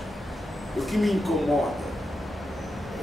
O que me incomoda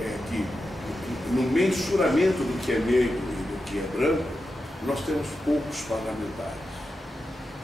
é que, no mensuramento do que é negro e do que é branco, nós temos poucos parlamentares.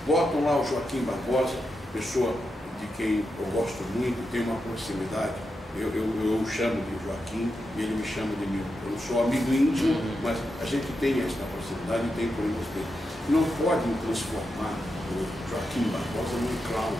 botam lá o Joaquim Barbosa, pessoa de quem eu gosto muito, tenho uma proximidade. Eu, eu, eu o chamo de Joaquim e ele me chama de Milton. Eu não sou amigo íntimo, Uhum. mas a gente tem essa proximidade e tem por respeito. Não podem transformar o Joaquim Barbosa num clown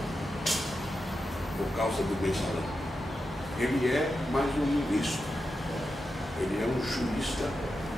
por causa do mensalão. Ele é mais um ministro. Ele é um jurista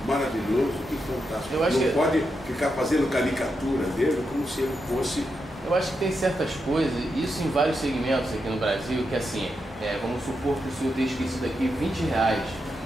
maravilhoso e fantástico. Eu acho não que- pode ficar fazendo caricatura dele como se ele fosse Eu acho que tem certas coisas, isso em vários segmentos aqui no Brasil, que assim, é, vamos supor que o senhor tenha esquecido aqui 20 reais.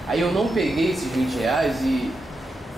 Aí eu não peguei esses 20 reais e.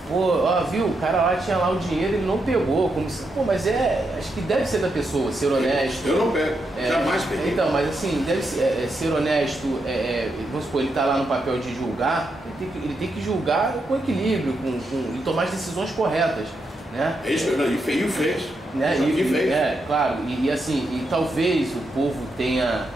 Pô, ó, viu, o cara lá tinha lá o dinheiro e ele não pegou. Como se, pô, mas é. Acho que deve ser da pessoa, ser honesto. Eu não pego, É, jamais peguei. Então, mas assim, deve ser, é, é, ser honesto, é, é, vamos supor, ele está lá no papel de julgar, tem que, ele tem que julgar com equilíbrio com, com- e tomar as decisões corretas. Né? É isso, não, e feio fez. né? Joaquim E, fez. é, claro, e, e assim, e talvez o povo tenha.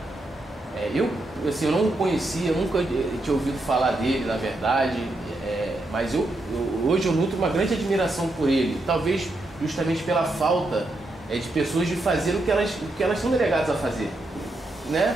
é, eu, assim, eu não conhecia, nunca eh, tinha ouvido falar dele, na verdade, é, mas eu, eu- hoje eu nutro uma grande admiração por ele, talvez justamente pela falta é, de pessoas de fazer o que elas, o que elas são delegadas a fazer. Né?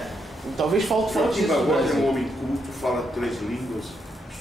Talvez falte, falte Joaquim isso no Barbosa é um homem culto, fala três línguas,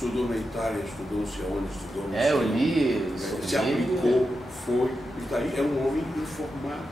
estudou na Itália, estudou não sei onde, estudou não É, sei eu onde. li É, sobre se aplicou, foi, e daí é um homem informado,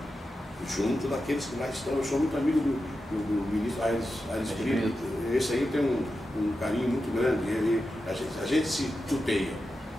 junto daqueles que lá estão. Eu sou muito amigo do, do, do ministro Aires, Aires Brito. Esse aí tem um, um carinho muito grande. Ele, a, gente, a gente se tuteia.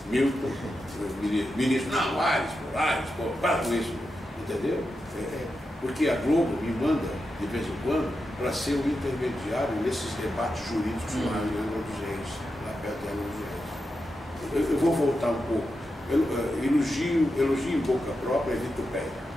Milton, ministro, não, Aires, pô, Aires, pô, para com isso. Entendeu? É, é, porque a Globo me manda, de vez em quando, para ser o intermediário nesses debates jurídicos Hum. lá em Angra dos Reis, lá perto de Angra dos Reis. Eu, eu vou voltar um pouco. Eu, eh, elogio, elogio em boca própria é vitupeia.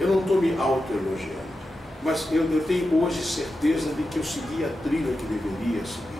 Eu não estou me autoelogiando, mas eu, eu tenho hoje certeza de que eu segui a trilha que deveria seguir.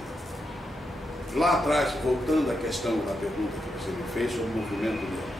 Lá atrás, voltando à questão da pergunta que você me fez sobre o movimento negro,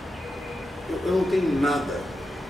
eu, eu não tenho nada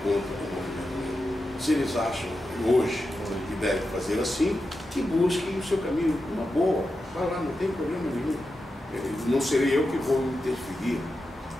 contra o movimento negro. Se eles acham hoje que devem fazer assim, que busquem o seu caminho, uma boa, vai lá, não tem problema nenhum. Eh, Não serei eu que vou interferir.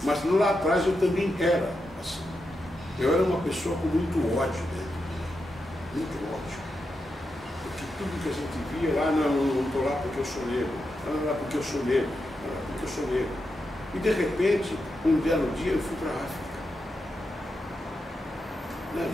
Mas lá atrás eu também era assim. Eu era uma pessoa com muito ódio dentro de mim. Muito ódio. Porque tudo que a gente via lá, não, eu não estou lá porque eu sou negro, não, não, lá porque eu sou negro, não, lá porque eu sou negro. E de repente, um belo dia eu fui para a África. Né?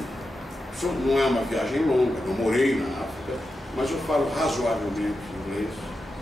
Isso Não é uma viagem longa, não morei na África, mas eu falo razoavelmente inglês,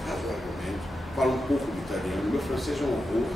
razoavelmente, falo um pouco de italiano, meu francês é um horror,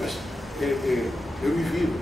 mas é, é, eu me viro.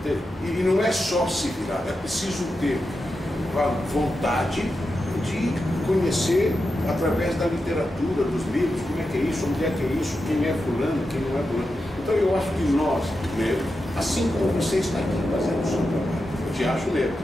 entende? E, não é só se virar, é preciso ter vontade de conhecer através da literatura, dos livros, como é que é isso, onde é que é isso, quem é fulano, quem não é fulano. Então eu acho que nós, negros, assim como você está aqui fazendo o seu trabalho, eu te acho negro.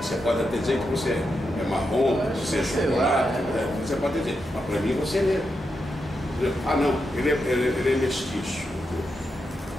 Você pode até dizer que você é marrom, que você é chocolate, lá. né? você pode dizer, mas para mim você é negro. Ah não, ele é, ele, é- ele é mestiço.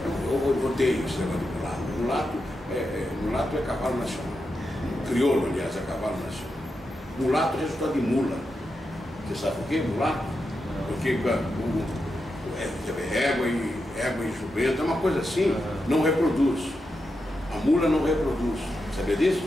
Eu, eu, eu odeio esse negócio de mulato. Mulato é, é, mulato é cavalo nacional. Crioulo, aliás, é cavalo nacional. Mulato é resultado de mula. Você sabe por quê? Mulato? Porque ah, o, é, égua, e, égua e jumento é uma coisa assim, não reproduz. A mula não reproduz. Sabia disso?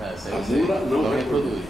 É, A mula não reproduz.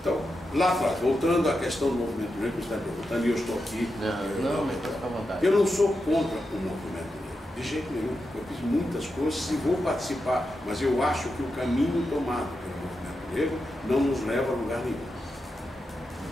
Então, lá atrás, voltando à questão do movimento negro, que você está perguntando, e eu estou aqui. Não, eh, não, à vontade. eu não sou contra o movimento negro, de jeito nenhum. Eu fiz muitas coisas e vou participar, mas eu acho que o caminho tomado pelo movimento negro não nos leva a lugar nenhum.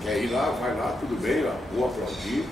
Quer ir lá, vai lá, tudo bem, vou aplaudir,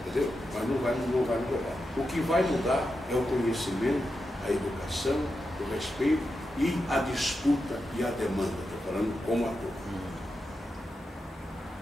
entendeu? Mas não vai, não vai mudar. O que vai mudar é o conhecimento, a educação, o respeito e a disputa e a demanda. Estou falando como ator.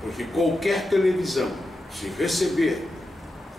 Porque qualquer televisão, se receber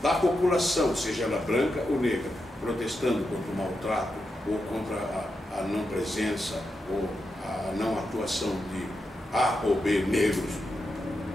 da população, seja ela branca ou negra, protestando contra o maltrato ou contra a, a não presença ou a não atuação de A ou B negros,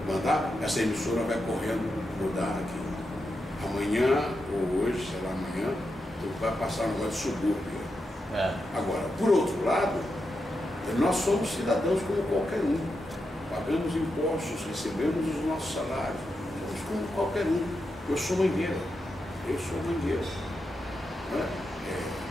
mandar, essa emissora vai correndo mudar aqui. Amanhã, ou hoje, será amanhã, vai passar um negócio de subúrbio. É. Agora, por outro lado, nós somos cidadãos como qualquer um. Pagamos impostos, recebemos os nossos salários. Somos como qualquer um. Eu sou mangueira. Eu sou mangueira. Né? É,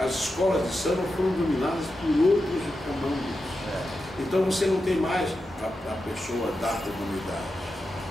as escolas de samba foram dominadas por outros comandos. É. Então você não tem mais a, a pessoa da comunidade.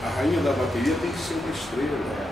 A rainha da bateria tem que ser uma estrela,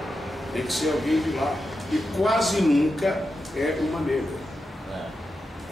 tem que ser alguém de lá. E quase nunca é uma negra. É.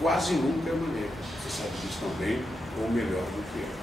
Quase nunca é uma negra. Você sabe disso também, ou melhor do que é.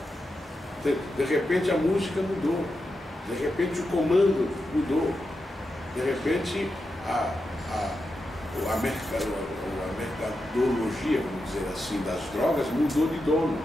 De, repente a música mudou. De repente o comando mudou. De repente a, a, a, merca- a mercadologia, vamos dizer assim, das drogas mudou de dono.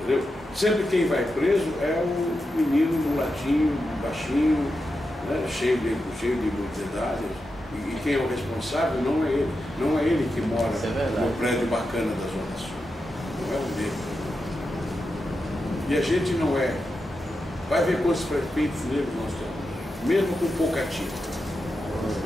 Entendeu? Sempre quem vai preso é o menino mulatinho, baixinho, né, cheio, de, cheio de medalhas. E, e quem é o responsável não é ele. Não é ele que mora é no prédio bacana da Zona Sul. É o negro. E a gente não é. Vai ver quantos prefeitos negros nós temos. Mesmo com pouca tinta.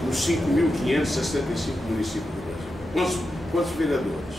Nos 5.565 municípios do Brasil. Quantos, quantos vereadores?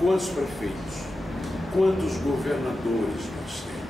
Quantos prefeitos? Quantos governadores nós temos?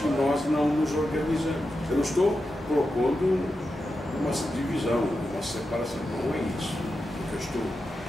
Que nós não nos organizamos. Eu não estou propondo uma divisão, uma separação. Não é isso. O que eu estou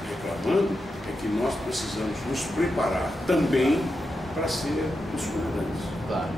reclamando que nós precisamos nos preparar também para ser os comandantes. Claro.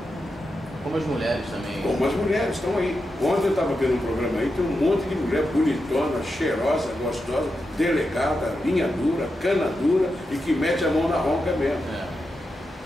Como as mulheres também. Bom, mas mulheres estão aí. Ontem eu estava vendo um programa aí, tem um monte de mulher bonitona, cheirosa, gostosa, delegada, linha dura, cana dura e que mete a mão na ronca mesmo. É.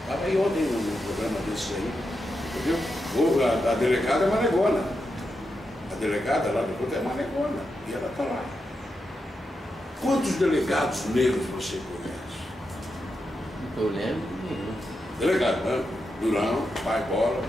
Estava aí ontem num num programa desse aí, entendeu? Ou a, a delegada é uma negona. A delegada lá do Porto é uma negona. E ela está lá. Quantos delegados negros você conhece? Eu lembro nenhum. Delegado, né? Durão, Pai Bola.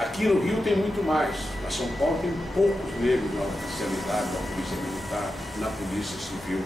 Aqui no Rio tem muito mais. Na São Paulo tem poucos negros na oficialidade, na polícia militar, na polícia civil.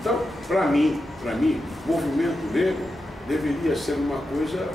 Então, para mim, para mim, movimento negro deveria ser uma coisa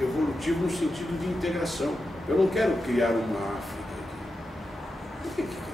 evolutiva no sentido de integração. Eu não quero criar uma África aqui. Por que, que?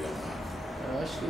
Eu acho que,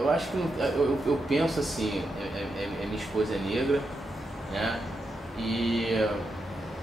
eu acho que eu, eu- penso assim, é, é- é minha esposa é negra, né? E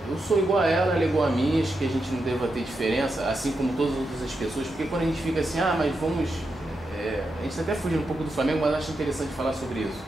eu sou igual a ela, ela é igual a mim, acho que a gente não deva ter diferença, assim como todas as outras pessoas, porque quando a gente fica assim, ah, mas vamos. é, a gente tá até fugindo um pouco do Flamengo, mas acho interessante falar sobre isso.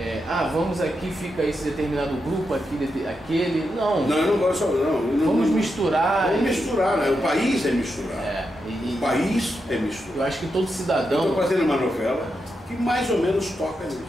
É, ah, vamos aqui, fica esse determinado grupo, aqui, aquele. Não, Não, eu não gosto, não. não vamos misturar. Vamos e- misturar, né? O país é misturar. É, e- O país é misturar. eu acho que todo cidadão. estou fazendo uma novela que mais ou menos toca nisso.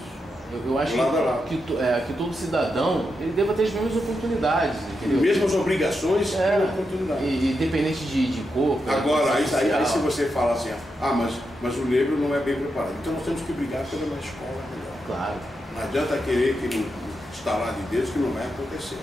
Eu, eu acho Lado que, que, é, que todo cidadão ele deva ter as mesmas oportunidades, E entendeu? mesmas obrigações É, e oportunidades. e, independente de, de cor. Agora, aí, aí, aí se você fala assim, ah, mas, mas o negro não é bem preparado. Então nós temos que brigar pela escola melhor. Claro. Não adianta querer que não estalar de dedos que não vai acontecer.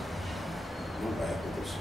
Não vai acontecer.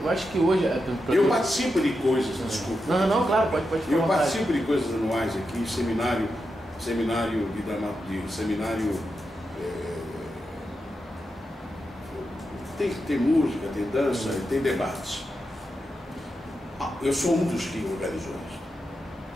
Eu acho que hoje. é, Eu participo de coisas, desculpa. Não, não, claro, pode, pode Eu participo de coisas anuais aqui, seminário, seminário de, drama, de seminário. eh, tem, tem música, tem dança, tem debates. Ah, eu sou um dos que organizou isso.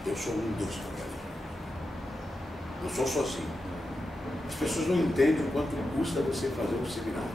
Eu sou um dos que organizou. Não sou sozinho. As pessoas não entendem o quanto custa você fazer um seminário.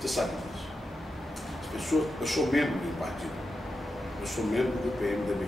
Você sabe disso. As pessoas, eu sou membro de um partido. Eu sou membro do PMDB.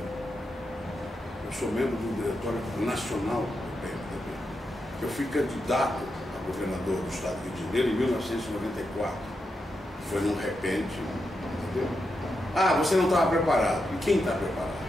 Eu sou membro do Diretório Nacional do PMDB. Eu fui candidato a governador do estado do Rio de Janeiro em 1994. Foi num repente, entendeu? Ah, você não estava preparado. E quem está preparado?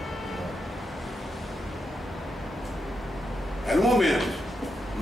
Era um momento.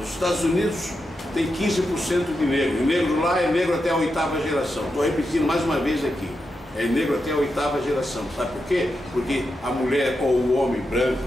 Nos Estados Unidos tem 15% de negro. O negro lá é negro até a oitava geração. Estou repetindo mais uma vez aqui. É negro até a oitava geração. Sabe por quê? Porque a mulher ou o homem branco,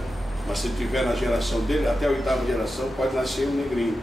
mas se tiver na geração dele, até a oitava geração, pode nascer um negrinho.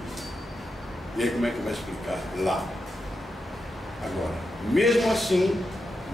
E aí como é que vai explicar? Lá. Agora, mesmo assim,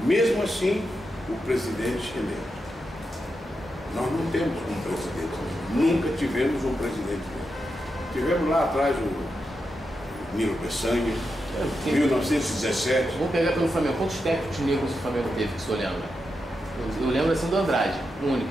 mesmo assim, o presidente é negro. Nós não temos um presidente negro. Nunca tivemos um presidente negro. Tivemos lá atrás o Nilo Peçanha, Tem- 1917. Vamos pegar pelo Flamengo. Quantos técnicos negros o Flamengo teve que o senhor lembra? Eu, eu lembro assim do Andrade, o único.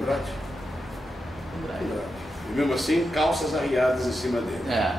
Andrade. Andrade. Andrade. E mesmo assim, calças arriadas em cima dele. É.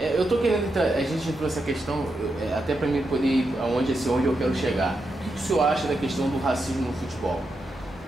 É, eu tô querendo entrar, a gente entrou essa questão, eu- é, até para mim poder ir aonde, assim, onde eu quero chegar. O que, o senhor acha da questão do racismo no futebol?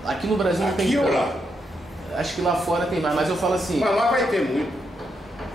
Aqui no Brasil não tem Aqui ou lá? Acho que lá fora tem mais, mas eu falo assim. Mas lá vai ter muito.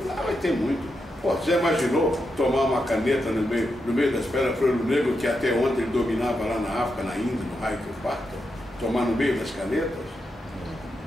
Lá vai ter muito. Pô, você imaginou tomar uma caneta no meio, no meio das pernas para o negro que até ontem ele dominava lá na África, na Índia, no raio que eu parto? Tomar no meio das canetas?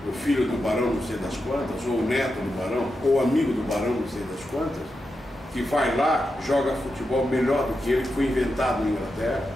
O filho do barão, não sei das quantas, ou o neto do barão, ou amigo do barão, não sei das quantas, que vai lá, joga futebol melhor do que ele, que foi inventado na Inglaterra.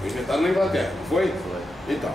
Foi inventado na Inglaterra, não foi? Foi. Então.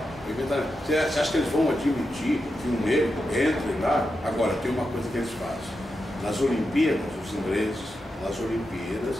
Você acha que eles vão admitir que um negro entre lá? Agora, tem uma coisa que eles fazem. Nas Olimpíadas, os ingleses, nas Olimpíadas,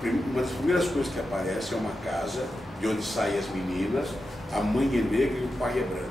prim- uma das primeiras coisas que aparece é uma casa de onde saem as meninas, a mãe é negra e o pai é branco.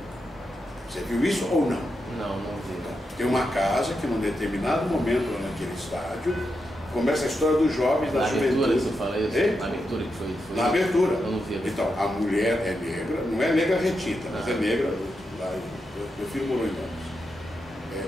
Você viu isso ou não? Não, não vi. Então, tem uma casa que num determinado momento naquele estádio começa a história dos jovens Na da abertura juventude. você fala isso? Na abertura que foi. foi Na abertura. Eu não vi. a abertura. Então, a mulher é negra, não é negra retita, mas é negra. Lá, meu- filho morou em Londres.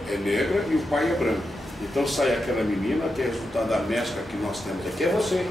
É, é negra e o pai é branco. Então sai aquela menina que é resultado da mescla que nós temos aqui, é você.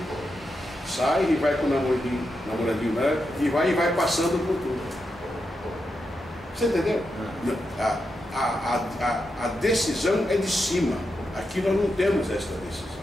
Sai e vai com o namoradinho, namoradinho né? e vai e vai passando por tudo. Você entendeu? A, a, a, a decisão é de cima. Aqui nós não temos esta decisão.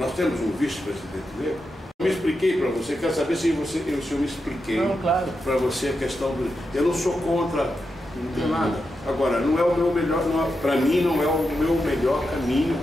Nós temos um vice-presidente negro. Eu me expliquei para você, quero saber se, você, eu, se eu me expliquei claro. para você a questão do. Eu não sou contra, não tem nada. Agora, não é o meu melhor, para mim não é o meu melhor caminho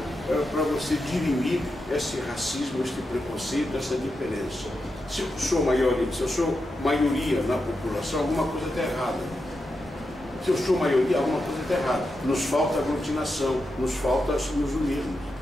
para você dirimir esse racismo, este preconceito, essa diferença. Se eu sou maioria, se eu sou maioria na população, alguma coisa está errada. Se eu sou maioria, alguma coisa está errada. Nos falta aglutinação, nos falta nos unirmos.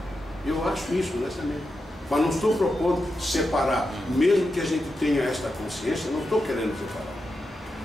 Eu acho isso, honestamente. Mas não estou propondo separar, mesmo que a gente tenha esta consciência, não estou querendo separar.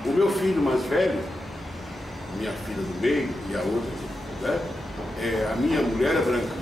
O meu filho mais velho, minha filha do meio e a outra, né, é, a minha mulher é branca.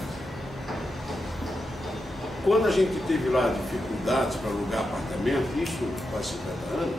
Quando a gente teve lá dificuldades para alugar apartamento, isso faz 50 anos,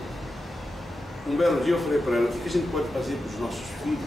um belo dia eu falei para ela, o que a gente pode fazer para os nossos filhos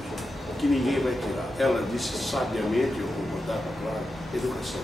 que ninguém vai tirar? Ela disse sabiamente, eu concordava, claro, educação.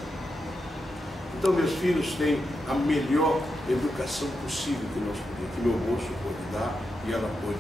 Então meus filhos têm a melhor educação possível que nós podemos, que meu bolso pode dar e ela pode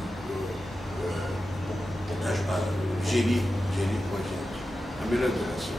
eh, ajudar, gerir, gerir com a gente. A melhor educação.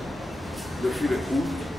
Meu filho é culto,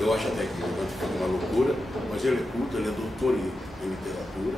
eu acho até que ele fica uma loucura, mas ele é culto, ele é doutor em, em literatura.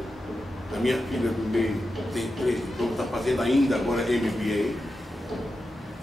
A minha filha do meio tem três diplomas, está fazendo ainda agora MBA.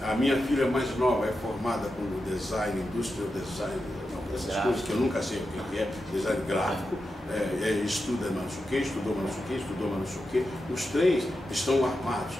A minha filha mais nova é formada como design, industrial design, não, essas Gráfico. coisas que eu nunca sei o que é, design gráfico, é, é, estuda não sei o que, estudou não sei o que, estudou não sei o que. Os três estão armados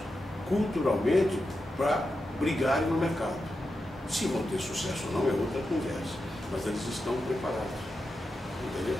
culturalmente para brigarem no mercado. Se vão ter sucesso ou não é outra conversa, mas eles estão preparados. Entendeu?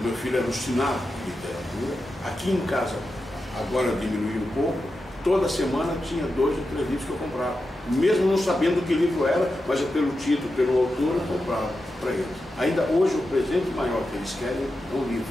O meu filho é alucinado por literatura. Aqui em casa, agora diminuiu um pouco, toda semana tinha dois ou três livros que eu comprava. Mesmo não sabendo que livro era, mas é pelo título, pelo autor, eu comprava para eles. Ainda hoje o presente maior que eles querem é um livro.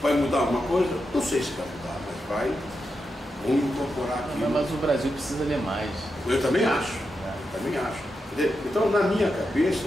Vai mudar alguma coisa? Não sei se vai mudar, mas vai. Vamos incorporar aqui. Mas, mas o Brasil precisa ler mais. Eu também acho. Eu também acho. Entendeu? Então, na minha cabeça,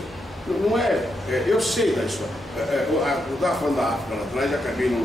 não é, é, Eu sei da história. É, é, eu estava falando da África lá atrás e acabei não.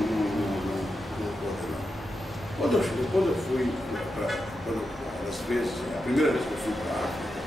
coordenando. Quando eu, fui- quando eu fui para. Às vezes, primeira vez que eu fui para a África,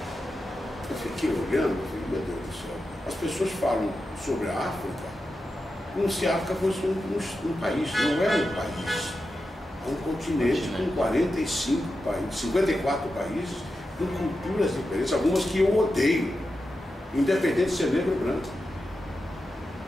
eu fiquei olhando, eu falei, meu Deus do céu, as pessoas falam sobre a África como se a África fosse um, um- um país. Não é um país. É um continente com 45 países, 54 países, com culturas diferentes, algumas que eu odeio, independente de ser negro ou branco.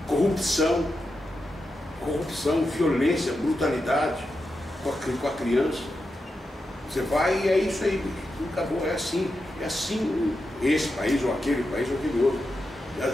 Corrupção, corrupção, violência, brutalidade com a, com a criança. Você vai e é isso aí, bicho. Acabou, é assim. É assim esse país ou aquele país ou aquele outro.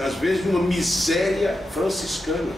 Às vezes uma miséria franciscana.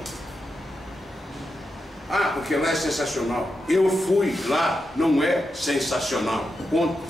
Ah, porque lá é sensacional. Eu fui lá, não é sensacional. Ponto.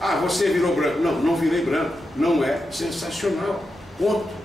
Ah, você virou branco. Não, não virei branco. Não é sensacional. Ponto.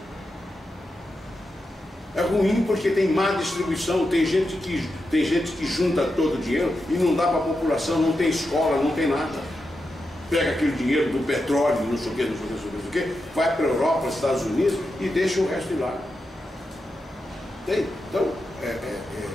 É ruim porque tem má distribuição, tem gente que, tem gente que junta todo o dinheiro e não dá para a população, não tem escola, não tem nada. Pega aquele dinheiro do petróleo, não sei o que, não sei o que, não sei o não que vai para a Europa, Estados Unidos e deixa o resto de lá. Tem? Então, é, é, é,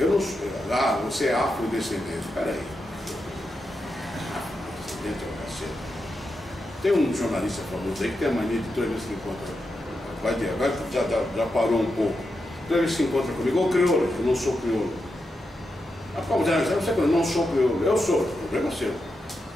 é, eu não, sou- Ah, você é afrodescendente. Peraí. Afrodescendente é o cacete. Tem um jornalista famoso aí que tem a mania de toda vez que encontra. Vai ter, agora já, já, parou um pouco. Toda vez que se encontra comigo, ô crioulo, eu não sou crioulo. Ah, como já, você eu não sou crioulo. Eu sou, problema é seu.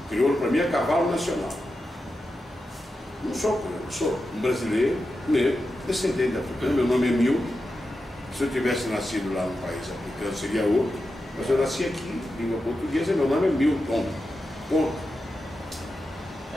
Crioulo para mim é cavalo nacional. Não sou crioulo, sou um brasileiro, negro, descendente de africano, meu nome é Milton. Se eu tivesse nascido lá no país africano seria outro, mas eu nasci aqui, língua portuguesa, meu nome é Milton. Ponto.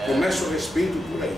É. Começa o respeito por aí.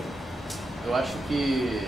Eu acho que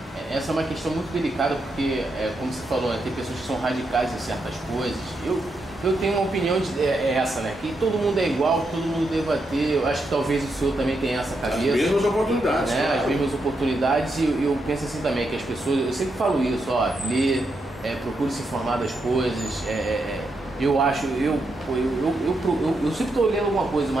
essa é uma questão muito delicada porque, é, como você falou, né, tem pessoas que são radicais em certas coisas. Eu, eu tenho uma opinião de, é, é essa, né? Que todo mundo é igual, todo mundo deva ter. Eu acho que talvez o senhor também tenha essa cabeça. As mesmas oportunidades. né, claro. as mesmas oportunidades e eu, eu penso assim também, que as pessoas, eu sempre falo isso, ó, lê, é, procure se informar das coisas, é, é, eu acho, eu, eu, eu, eu, eu- eu sempre estou lendo alguma coisa, uma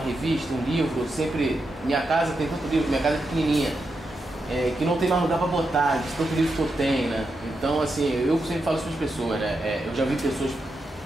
revista, um livro, eu sempre, minha casa tem tanto livro, minha casa é pequenininha, é, que não tem mais lugar para botar, de tanto livro que eu tenho, né, então assim, eu sempre falo isso para as pessoas, né, é, eu já vi pessoas,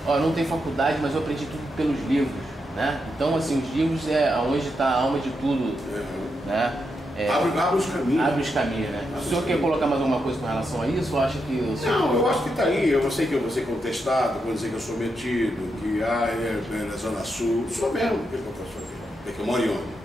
ó, não tenho faculdade, mas eu aprendi tudo pelos livros, né, então assim, os livros é onde está a alma de tudo, É. né, é, Abre, abre os caminhos. Abre os caminhos, né? Abre o senhor quer colocar mais alguma coisa com relação a isso ou acha que senhor... Não, eu acho que está aí. Eu sei que eu vou ser contestado, vou dizer que eu sou metido, que ah, é, é na Zona Sul. Sou mesmo, porque eu posso fazer. É que eu moro em onde?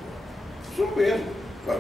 Sou mesmo.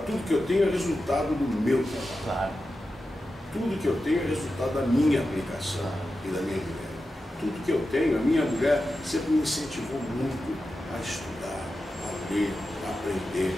Tudo que eu tenho é resultado do meu trabalho. Claro. Tudo que eu tenho é resultado da minha aplicação e da minha mulher. Tudo que eu tenho, a minha mulher sempre me incentivou muito a estudar, a ler, a aprender.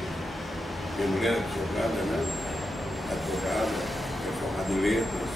Minha mulher é advogada, né? Advogada, é formada em letras.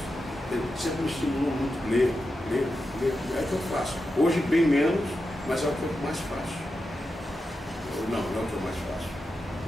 Sempre me estimulou muito ler, ler, ler. É o que eu faço. Hoje bem menos, mas é o que eu mais faço. Não, não é o que eu mais faço.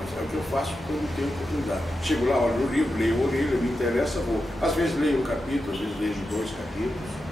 Mas é o que eu faço quando tenho oportunidade. Chego lá, olho no livro, leio o livro, me interessa, vou. Às vezes leio um capítulo, às vezes leio dois capítulos.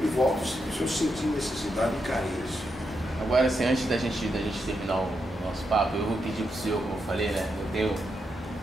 E volto, se eu sentir necessidade e carência. Agora, assim, antes da gente, da gente terminar o nosso papo, eu vou pedir pro senhor, como eu falei, né? Eu tenho,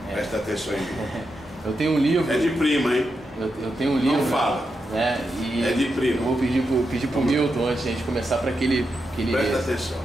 é, Presta atenção aí. eu tenho um livro... É de prima, hein? Eu, eu tenho um livro... fala. Né? É de primo. Eu vou pedir pro, pedir pro Milton, antes de a gente começar, para que ele... Que ele Presta atenção.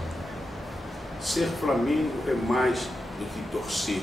Ser Flamengo é mais do que torcer.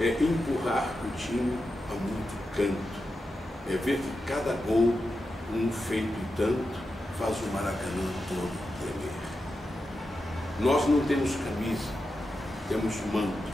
É empurrar o time a muito canto. É ver que cada gol, um feito tanto, faz o Maracanã todo tremer. Nós não temos camisa, temos manto.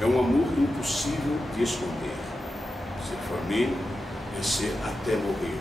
É um amor impossível de esconder. Ser Flamengo é ser até morrer.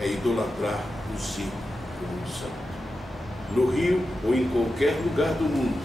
É idolatrar o Zico como um santo. No Rio ou em qualquer lugar do mundo,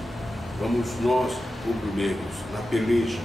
vamos nós, rubro-negros, na peleja,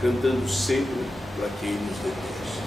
cantando sempre para quem nos detesta.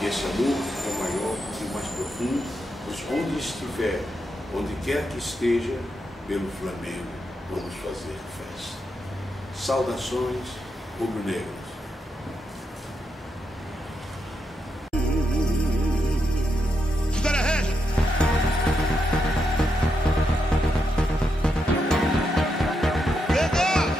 Que esse amor é maior e mais profundo, pois onde estiver, onde quer que esteja, pelo Flamengo vamos fazer festa. Saudações rubro-negras.